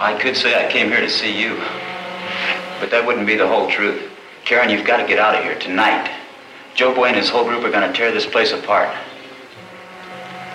I could say I came here to see you, but that wouldn't be the whole truth. Karen, you've got to get out of here tonight. Joe Boy and his whole group are going to tear this place apart.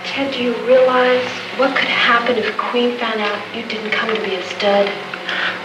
Ted, do you realize what could happen if Queen found out you didn't come to be a stud?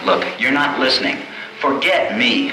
Look, you're not listening. Forget me.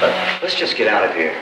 Look, Let's just get out of here.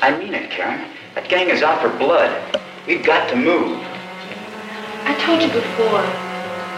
I mean it, Karen. That gang is out for blood. We've got to move. I told you before,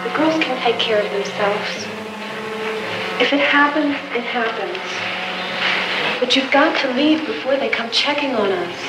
the girls can take care of themselves. If it happens, it happens. But you've got to leave before they come checking on us.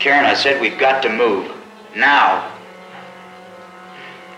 Karen, I said we've got to move. Now.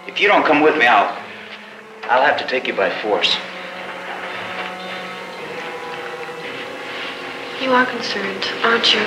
If you don't come with me, I'll. I'll have to take you by force. You are concerned, aren't you?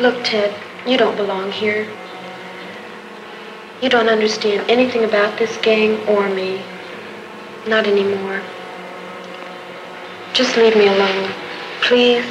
Look, Ted, you don't belong here. You don't understand anything about this gang or me. Not anymore. Just leave me alone, please.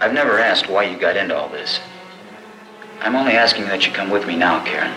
I've never asked why you got into all this. I'm only asking that you come with me now, Karen.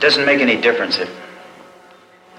It doesn't make any difference if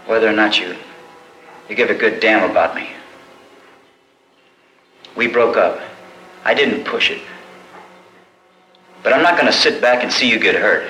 whether or not you you give a good damn about me. We broke up. I didn't push it. But I'm not going to sit back and see you get hurt.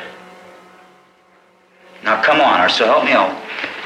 Now come on, or so help me, I'll,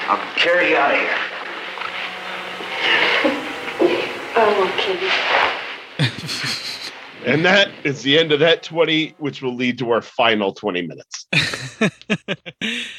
I'll carry you out of here. Oh, okay. And that is the end of that 20, which will lead to our final 20 minutes.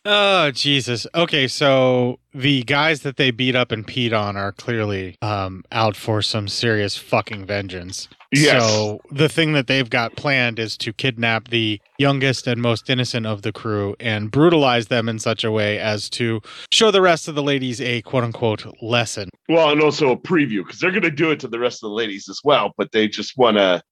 Oh Jesus. Okay, so the guys that they beat up and peed on are clearly um, out for some serious fucking vengeance. Yes. So the thing that they've got planned is to kidnap the youngest and most innocent of the crew and brutalize them in such a way as to show the rest of the ladies a quote unquote lesson. Well, and also a preview because they're going to do it to the rest of the ladies as well. But they just want to,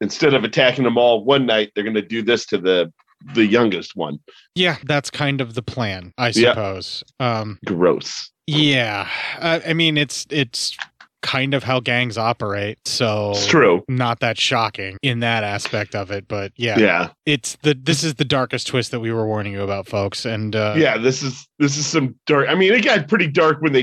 instead of attacking them all one night, they're going to do this to the the youngest one. Yeah, that's kind of the plan, I suppose. Um, Gross. Yeah, uh, I mean it's it's kind of how gangs operate, so It's true. Not that shocking in that aspect of it, but yeah, Yeah. It's the this is the darkest twist that we were warning you about, folks, and uh, yeah, this is this is some dark. I mean, it got pretty dark when they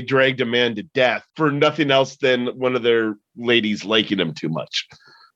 dragged a man to death for nothing else than one of their ladies liking him too much.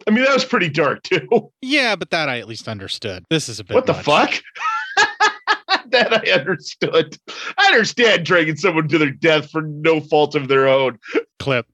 I mean, that was pretty dark too. yeah, but that I at least understood. This is a bit What the much. fuck? that I understood. I understand dragging someone to their death for no fault of their own. Clip.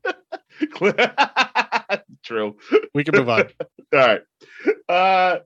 Clip. True. We can move on. All right. Uh,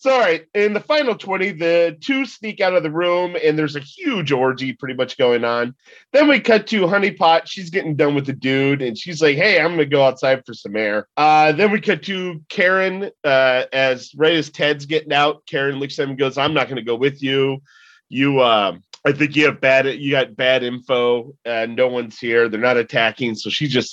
so, all right. In the final 20, the two sneak out of the room, and there's a huge orgy pretty much going on. Then we cut to Honey Pot. She's getting done with the dude, and she's like, Hey, I'm going to go outside for some air. Uh, then we cut to Karen. Uh, as right as Ted's getting out, Karen looks at him and goes, I'm not going to go with you. You, um, I think you have bad, you got bad info, and no one's here. They're not attacking, so she just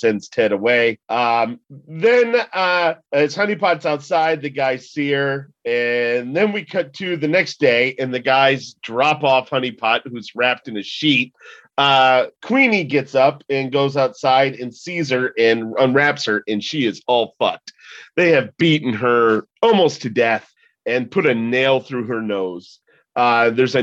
sends Ted away. Um, then, uh, as Honeypot's outside, the guys see her, and then we cut to the next day, and the guys drop off Honeypot, who's wrapped in a sheet. Uh, Queenie gets up and goes outside and sees her and unwraps her, and she is all fucked. They have beaten her almost to death and put a nail through her nose. Uh, there's a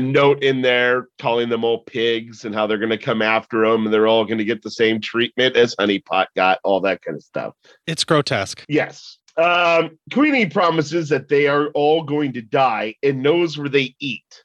note in there calling them all pigs and how they're going to come after them and they're all going to get the same treatment as Honeypot got, all that kind of stuff. It's grotesque. Yes. Um, Queenie promises that they are all going to die and knows where they eat.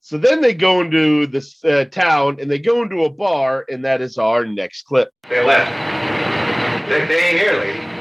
So then they go into this uh, town and they go into a bar, and that is our next clip. They left. They, they ain't here, lady.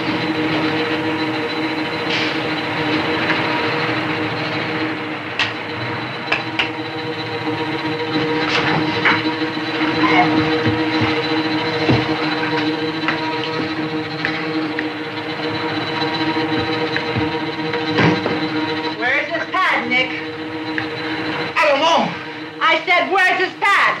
I said, where's his pad?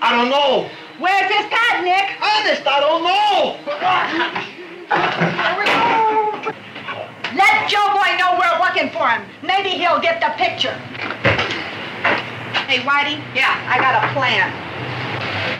I don't know. Where's his pad, Nick? Honest, I don't know. Let Joe Boy know we're looking for him. Maybe he'll get the picture. Hey, Whitey? Yeah, I got a plan.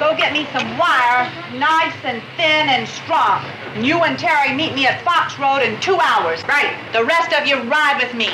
Go get me some wire, nice and thin and strong. And you and Terry meet me at Fox Road in two hours. Right. The rest of you ride with me.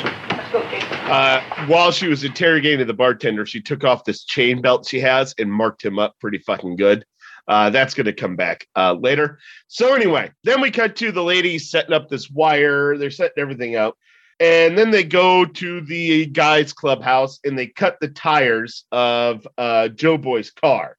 Uh, while she was interrogating the bartender, she took off this chain belt she has and marked him up pretty fucking good. Uh, that's going to come back uh, later. So anyway, then we cut to the ladies setting up this wire. They're setting everything up. And then they go to the guys' clubhouse and they cut the tires of uh, Joe Boy's car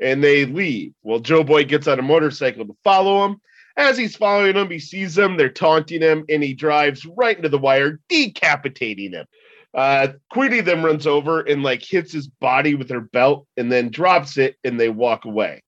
and they leave. Well, Joe Boy gets on a motorcycle to follow him. As he's following him, he sees them, they're taunting him, and he drives right into the wire, decapitating him. Uh, Queenie then runs over and like hits his body with her belt and then drops it and they walk away.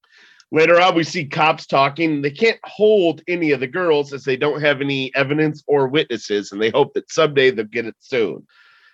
Later on, we see cops talking. They can't hold any of the girls as they don't have any evidence or witnesses, and they hope that someday they'll get it soon.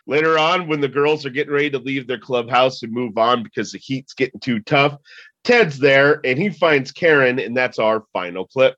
Later on, when the girls are getting ready to leave their clubhouse and move on because the heat's getting too tough, Ted's there and he finds Karen, and that's our final clip.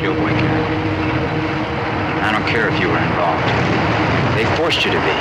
Joe Boy, Karen. I don't care if you were involved. They forced you to be.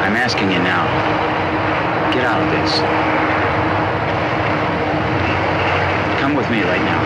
I'm asking you now. Get out of this. Come with me right now.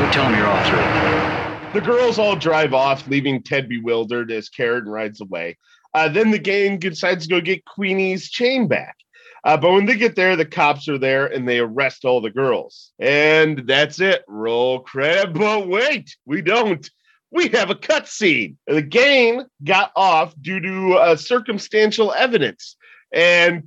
Go tell them you're all through. The girls all drive off, leaving Ted bewildered as Karen rides away. Uh, then the gang decides to go get Queenie's chain back. Uh, but when they get there, the cops are there and they arrest all the girls. And that's it. Roll credit. But wait, we don't. We have a cutscene. The gang got off due to uh, circumstantial evidence. And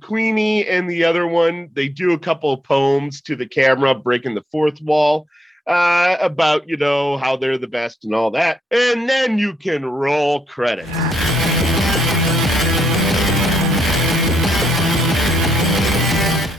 Queenie and the other one, they do a couple of poems to the camera, breaking the fourth wall uh, about, you know, how they're the best and all that. And then you can roll credits.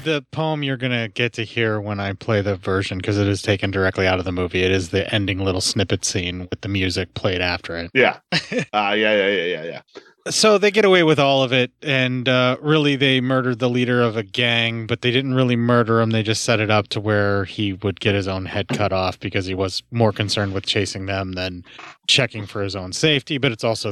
The poem you're gonna get to hear when I play the version because it is taken directly out of the movie. It is the ending little snippet scene with the music played after it. Yeah. Uh, yeah, yeah, yeah, yeah, yeah. So they get away with all of it, and uh, really they murdered the leader of a gang, but they didn't really murder him. They just set it up to where he would get his own head cut off because he was more concerned with chasing them than checking for his own safety. But it's also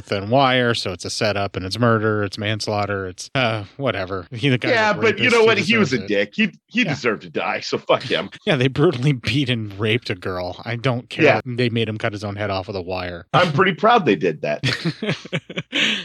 thin wire, so it's a setup, and it's murder, it's manslaughter, it's uh, whatever. He the Yeah, but you know what? He was a it. dick. He he deserved to die. So fuck him. Yeah, they brutally beat and raped a girl. I don't care. Yeah. They made him cut his own head off with a wire. I'm pretty proud they did that.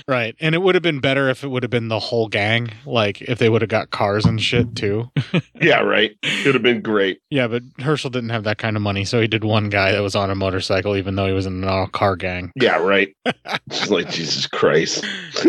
Right. And it would have been better if it would have been the whole gang. Like if they would have got cars and shit too. yeah, right. It would have been great. yeah, but Herschell didn't have that kind of money, so he did one guy that was on a motorcycle, even though he was in an all car gang. Yeah, right. Just like Jesus Christ.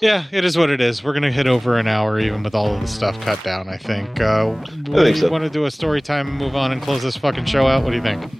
Yeah, it is what it is. We're gonna hit over an hour, even with all of the stuff cut down. I think. Uh, I think so. Want to do a story time and move on and close this fucking show out? What do you think?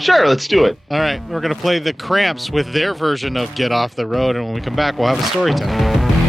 Sure, let's do it. All right, we're gonna play the Cramps with their version of "Get Off the Road," and when we come back, we'll have a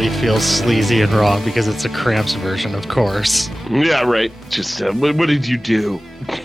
it feels sleazy and wrong because it's a Cramps version, of course. Yeah, right. Just uh, what, what did you do?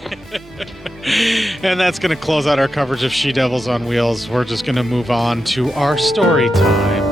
And that's going to close out our coverage of She Devils on Wheels. We're just going to move on to our story time.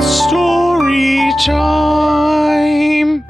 Story time.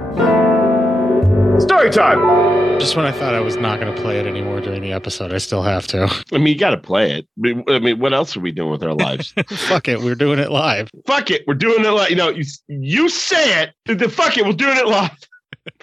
Story time. Just when I thought I was not going to play it anymore during the episode, I still have to. I mean, you got to play it. I mean, what else are we doing with our lives? Fuck it, we're doing it live. fuck it, we're doing it live. You know, you you say it. The fuck it, we're doing it live.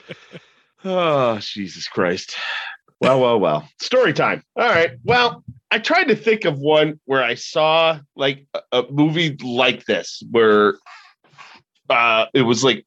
oh, Jesus Christ. Well, well, well. Story time. All right. Well, I tried to think of one where I saw like a, a movie like this, where uh, it was like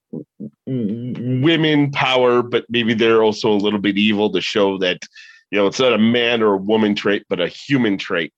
women power, but maybe they're also a little bit evil to show that You know, it's not a man or a woman trait, but a human trait.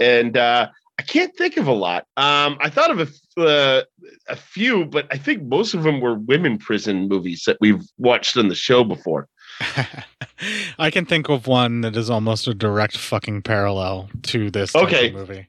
And uh, I can't think of a lot. Um, I thought of a, uh, a few, but I think most of them were women prison movies that we've watched on the show before. I can think of one that is almost a direct fucking parallel to this Okay. movie.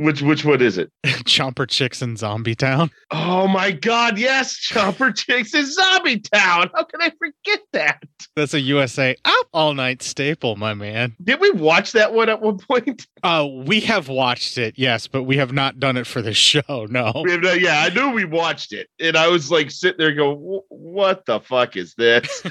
Which which one is it? Chopper Chicks in Zombie Town. Oh my God! Yes, Chopper Chicks in Zombie Town. How can I forget that? That's a USA up all night staple, my man. Did we watch that one at one point? Uh, we have watched it, yes, but we have not done it for the show. No. We have no- yeah, I knew we watched it, and I was like sitting there going, "Wh- "What the fuck is this?"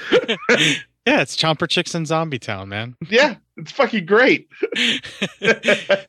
Yeah, it's Chopper Chicks in Zombie Town, man. yeah, it's fucking great.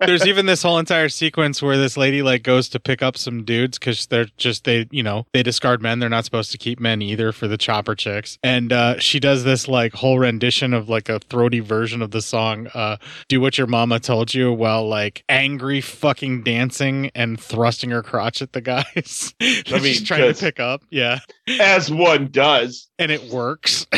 There's even this whole entire sequence where this lady like goes to pick up some dudes because they're just they you know they discard men. They're not supposed to keep men either for the Chopper Chicks, and uh, she does this like whole rendition of like a throaty version of the song uh, "Do What Your Mama Told You" while like angry fucking dancing and thrusting her crotch at the guys. I mean, she's trying to pick up, yeah, As one does. And it works.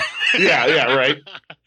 Yeah, yeah, right.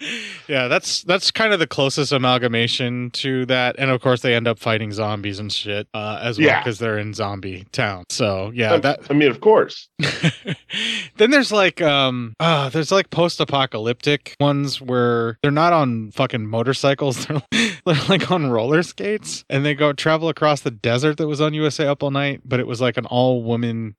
yeah, that's that's kind of the closest amalgamation to that, and of course they end up fighting zombies and shit uh, as well Yeah. because they're in zombie town. So yeah, Um, that I mean, of course. then there's like um uh there's like post-apocalyptic ones where they're not on fucking motorcycles they're, they're like on roller skates and they go travel across the desert that was on USA Up All Night but it was like an all woman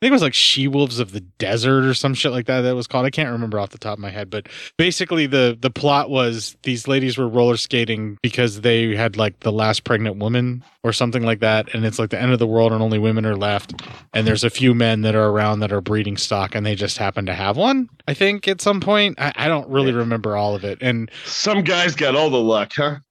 I think it was like She Wolves of the Desert or some shit like that that was called I can't remember off the top of my head but basically the the plot was these ladies were roller skating because they had like the last pregnant woman or something like that and it's like the end of the world and only women are left and there's a few men that are around that are breeding stock and they just happen to have one i think at some point i, I don't really remember all of it and Some guys got all the luck, huh?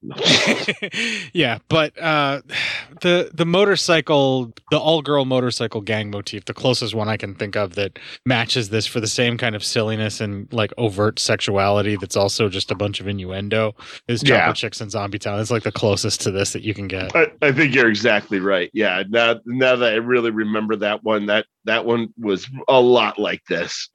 yeah but uh the the motorcycle the all-girl motorcycle gang motif the closest one i can think of that matches this for the same kind of silliness and like overt sexuality that's also just a bunch of innuendo is Chopper Yeah. chicks in zombie town it's like the closest to this that you can get I, I think you're exactly right. Yeah. Now, now that I really remember that one, that that one was a lot like this.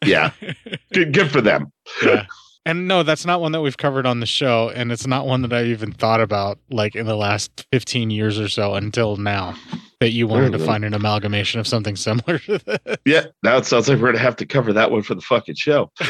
Yeah. good, good for them. yeah. And no, that's not one that we've covered on the show, and it's not one that I even thought about like in the last fifteen years or so until now. That you wanted to Mhm. find an amalgamation of something similar to this. Yeah. Now it sounds like we're gonna have to cover that one for the fucking show.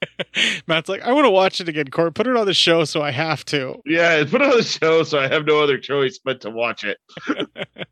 Matt's like, I want to watch it again, Court. Put it on the show, so I have to. yeah, put it on the show, so I have no other choice but to watch it.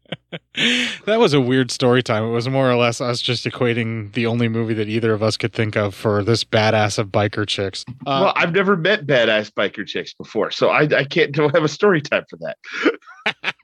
That was a weird story time. It was more or less us just equating the only movie that either of us could think of for this badass of biker chicks. Uh, well, I've never met badass biker chicks before, so I, I can't don't have a story time for that.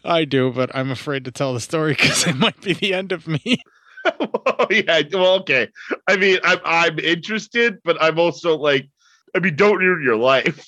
I do, but I'm afraid to tell the story because it might be the end of me. oh yeah, well, okay. I mean, I'm I'm interested, but I'm also like, I mean, don't ruin your life.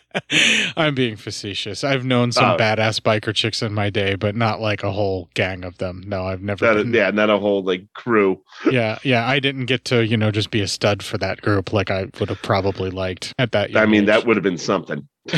I'm being facetious. I've known some Oh. badass biker chicks in my day, but not like a whole gang of them. No, I've never. Not a- yeah, not a whole like crew. yeah, yeah. I didn't get to you know just be a stud for that group like I would have probably liked at that. I mean, age. that would have been something.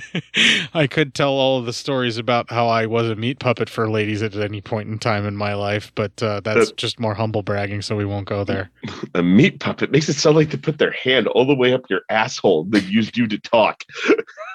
I could tell all of the stories about how I was a meat puppet for ladies at any point in time in my life, but uh, that's Uh, just more humble bragging, so we won't go there. A meat puppet makes it sound like they put their hand all the way up your asshole. They used you to talk.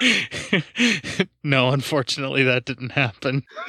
no, unfortunately, that didn't happen.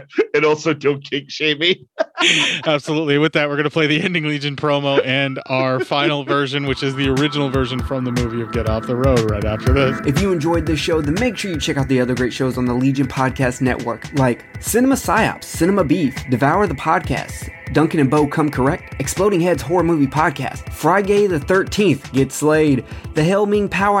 and also, don't kink shame me. Absolutely. With that, we're going to play the Ending Legion promo and our final version, which is the original version from the movie of Get Off the Road, right after this. If you enjoyed this show, then make sure you check out the other great shows on the Legion Podcast Network, like Cinema Psyops, Cinema Beef, Devour the Podcast, Duncan and Bo Come Correct, Exploding Heads Horror Movie Podcast, Friday the 13th, Get Slayed, The Helming Power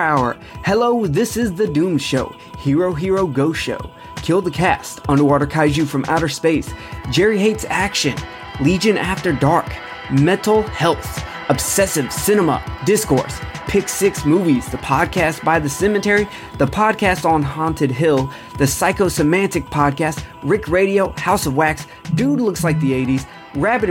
Hour, Hello, This is the Doom Show, Hero Hero Go Show, Kill the Cast, Underwater Kaiju from Outer Space, Jerry Hates Action, Legion After Dark, Mental Health, Obsessive Cinema, Discourse, Pick Six Movies, the podcast by The Cemetery, the podcast on Haunted Hill, the Psychosemantic podcast, Rick Radio, House of Wax, Dude Looks Like the 80s, Rabbit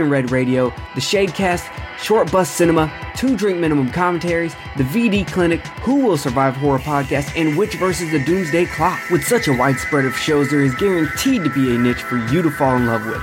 and Red Radio, the Shadecast, Short Bus Cinema, Two Drink Minimum Commentaries, the VD Clinic, Who Will Survive Horror Podcast, and Which versus the Doomsday Clock. With such a wide spread of shows, there is guaranteed to be a niche for you to fall in love with.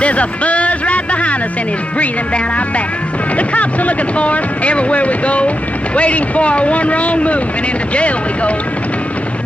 There's a buzz right behind us and it's breathing down our backs. The cops are looking for us everywhere we go, waiting for our one wrong move, and into jail we go.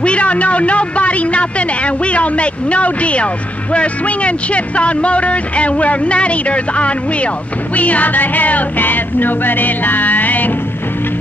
We don't know nobody nothing and we don't make no deals. We're swinging chips on motors and we're man eaters on wheels. We are the Hellcats nobody likes.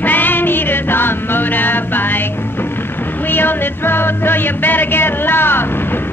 Man eaters on motorbikes. We own this road, so you better get lost.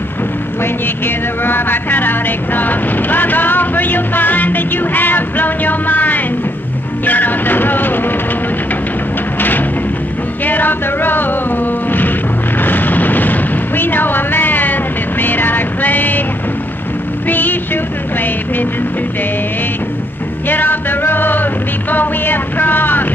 When you hear the roar of our cutout exhaust, fuck off or you'll find that you have blown your mind. Get off the road. Get off the road. We know a man that is made out of clay. Three shooting clay pigeons today. Get off the road before we have crossed.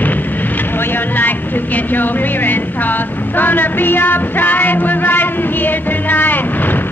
Or you'll like to get your rear end tossed. Gonna be uptight, we're riding here tonight.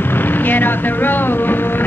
Get off the road.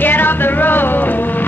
Get off the road.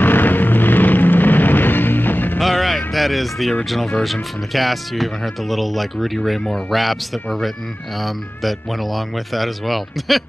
That is the original version from the cast. You even heard the little like Rudy Ray Moore raps that were written um, that went along with that as well.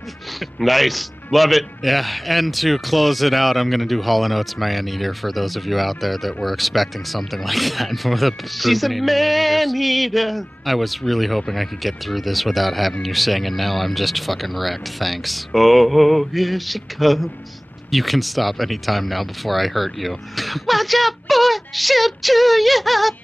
nice, love it. Yeah, and to close it out, I'm going to do Hall and Oates Man Eater for those of you out there that were expecting something like that. For the She's a man eater. I was really hoping I could get through this without having you sing, and now I'm just fucking wrecked. Thanks. Oh, here she comes. You can stop anytime now before I hurt you. Watch out, boy, she'll chew you up.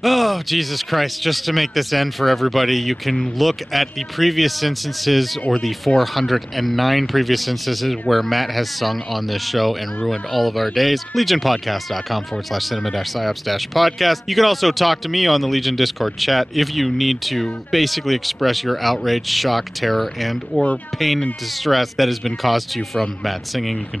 Oh, Jesus Christ. Just to make this end for everybody, you can look at the previous instances or the 409 previous instances where Matt has sung on this show and ruined all of our days. LegionPodcast.com forward slash cinema dash psyops dash podcast. You can also talk to me on the Legion Discord chat if you need to basically express your outrage, shock, terror, and or pain and distress that has been caused to you from Matt singing. You can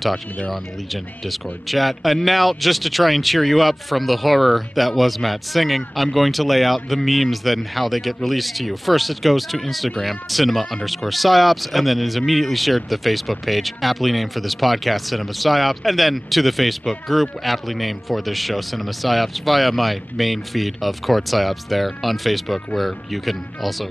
talk to me there on the Legion Discord chat. And now, just to try and cheer you up from the horror that was Matt singing, I'm going to lay out the memes then how they get released to you. First, it goes to Instagram, cinema underscore psyops, and then is immediately shared to the Facebook page, aptly named for this podcast, Cinema Psyops, and then to the Facebook group, aptly named for this show, Cinema Psyops, via my main feed of Court Psyops there on Facebook, where you can also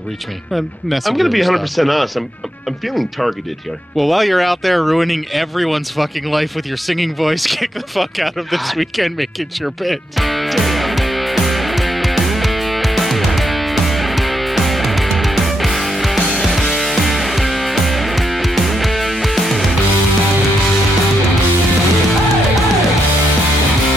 reach me. I'm going to be and 100 stuff. percent honest. I'm I'm- feeling targeted here. Well, while you're out there ruining everyone's fucking life with your singing voice, kick the fuck out of this weekend, make it your bit.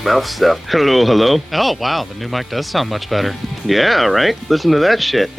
Over mouth stuff. Hello, hello. Oh, wow, the new mic does sound much better. Yeah, right. Listen to that shit.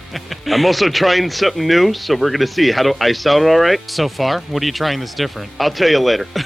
I'm also trying something new, so we're gonna see. How do I sound? All right. So far, what are you trying that's different? I'll tell you later.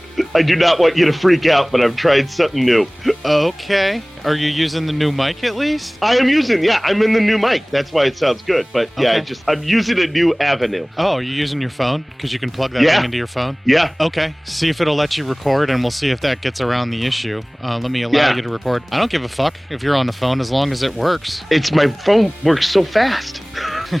I do not want you to freak out, but I've tried something new. Okay. Are you using the new mic at least? I am using, yeah, I'm in the new mic. That's why it sounds good. But yeah, I just I'm using a new avenue. Oh, are you using your phone? Because you can plug that Yeah. thing into your phone? Yeah. Okay. See if it'll let you record, and we'll see if that gets around the issue. Uh, let me allow Yeah. you to record. I don't give a fuck if you're on the phone as long as it works. It's my phone works so fast.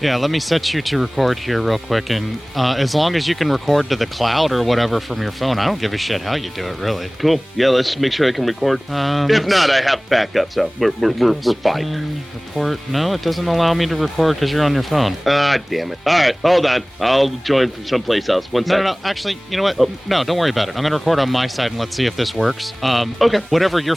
Yeah, let me set you to record here real quick, and uh, as long as you can record to the cloud or whatever from your phone, I don't give a shit how you do it. Really. Cool. Yeah, let's make sure I can record. Um, if not, I have backup, so we're we're we're, we're fine. Report? No, it doesn't allow me to record because you're on your phone. Ah, damn it. All right, hold on. I'll join from someplace else. One No, second. no, no. Actually, you know what? No, don't worry about it. I'm going to record on my side and let's see if this works. Um, okay. Whatever your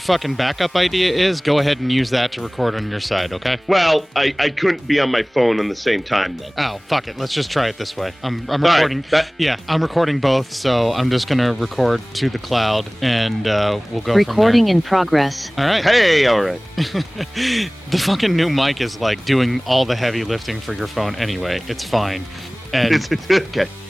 fucking backup idea is, go ahead and use that to record on your side, okay? Well, I, I couldn't be on my phone on the same time then. Oh, fuck it. Let's just try it this way. I'm, I'm All right, recording. yeah, I'm recording both, so I'm just going to record to the cloud and uh, we'll go Recording in progress. All right. Hey, all right. The fucking new mic is like doing all the heavy lifting for your phone anyway. It's fine. And okay.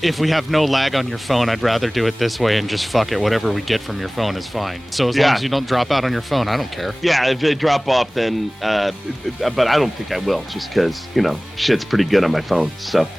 If we have no lag on your phone, I'd rather do it this way and just fuck it. Whatever we get from your phone is fine. So as long as you don't drop out on your phone, I don't care. Yeah, if they drop off, then. Uh, but I don't think I will, just because you know shit's pretty good on my phone. So.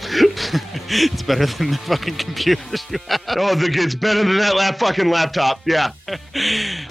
it's better than the fucking computers you have. Oh, the, it's better than that lap fucking laptop. Yeah.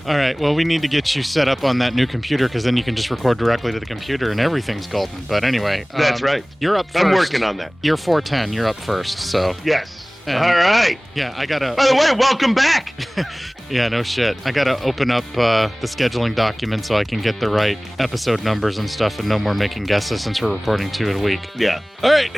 All right. Well, we need to get you set up on that new computer because then you can just record directly to the computer and everything's golden. But anyway, That's um, right. You're up. First. I'm working on that. You're 410. You're up first. So Yes. And- All right. yeah, I gotta. By the way, welcome back. Yeah, no shit. I gotta open up uh, the scheduling document so I can get the right episode numbers and stuff, and no more making guesses since we're recording two in a week. Yeah. All right,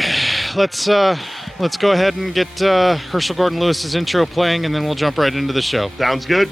let's uh, let's go ahead and get uh, Herschell Gordon Lewis's intro playing, and then we'll jump right into the show. Sounds good.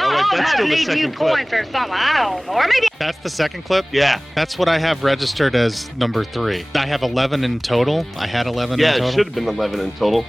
Oh, that's still the new second clip. points or something. I don't know. Or maybe That's the second clip. Yeah. That's what I have registered as number three. I have eleven in total. I had eleven. Yeah, in it should have been 11 in total.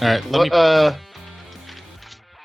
All right, let me uh,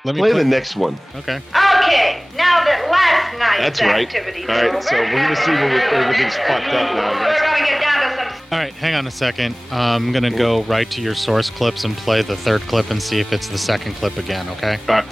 let me play put- the next one. Okay. Okay, now that last night's That's right. activities All right, over, so we're gonna see where everything's fucked up now. we're gonna get down to some All right, hang on a second. I'm gonna go right to your source clips and play the third clip and see if it's the second clip again. Okay. All right.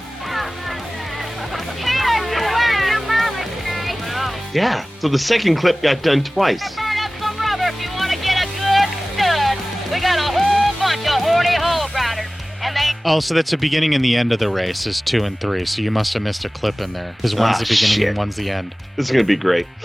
Yeah. So the second clip got done twice. some rubber if you want to get a good stud. We got a whole bunch of horny hole riders, and they Oh, so that's the beginning and the end of the race is two and three. So you must have missed a clip in there because one's Ah, the beginning shit. and one's the end. This is gonna be great.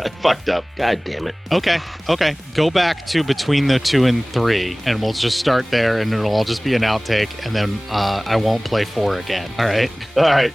I fucked up. God damn it. Okay, okay. Go back to between the two and three, and we'll just start there, and it'll all just be an outtake, and then uh, I won't play four again. All right. All right.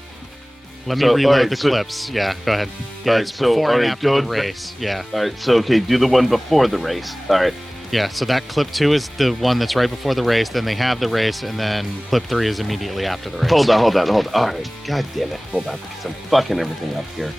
Let me So, reload right, the so- clips. Yeah, go ahead. Yeah, All right, so, before all and right, after the race. Yeah. All right. So okay, do the one before the race. All right. Yeah, so that clip two is the one that's right before the race. Then they have the race, and then clip three is immediately after the race. Hold on. Hold on. Hold on. All right. God damn it. Hold on, because I'm fucking everything up here.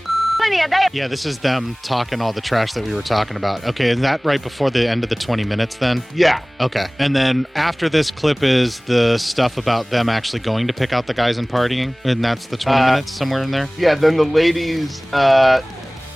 Plenty of they. Yeah, this is them talking all the trash that we were talking about. Okay, is that right before the end of the 20 minutes then? Yeah. Okay. And then after this clip is the stuff about them actually going to pick out the guys and partying, and that's the 20 Uh, minutes somewhere in there? Yeah. Then the ladies. uh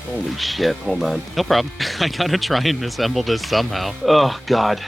Holy shit. Hold on. No problem. I gotta try and assemble this somehow. Oh God.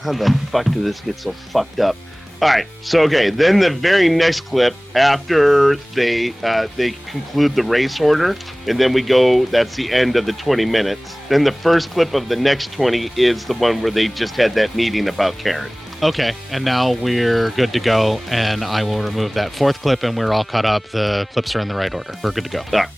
How the fuck did this get so fucked up? All right. So okay, then the very next clip after they uh, they conclude the race order, and then we go. That's the end of the 20 minutes. Then the first clip of the next 20 is the one where they just had that meeting about Karen. Okay, and now we're good to go, and I will remove that fourth clip, and we're all caught up. The clips are in the right order. We're good to go. All right.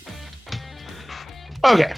Okay.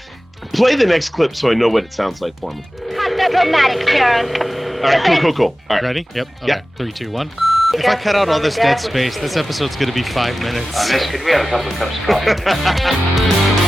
Play the next clip so I know what it sounds like for me. Hot diplomatics, Karen. All right. Cool. Cool. Cool. All right. Ready? Yep. Okay. Yeah. Three, two, one. If I cut out all this dead space, this episode's gonna be five minutes. Uh, miss, could we have a couple of cups of coffee?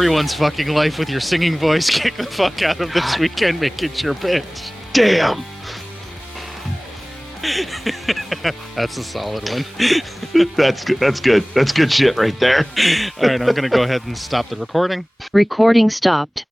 everyone's fucking life with your singing voice. Kick the fuck out of this weekend, make it your bitch. Damn. That's a solid one. That's good. That's good. That's good shit right there. All right, I'm gonna go ahead and stop the recording. Recording stopped.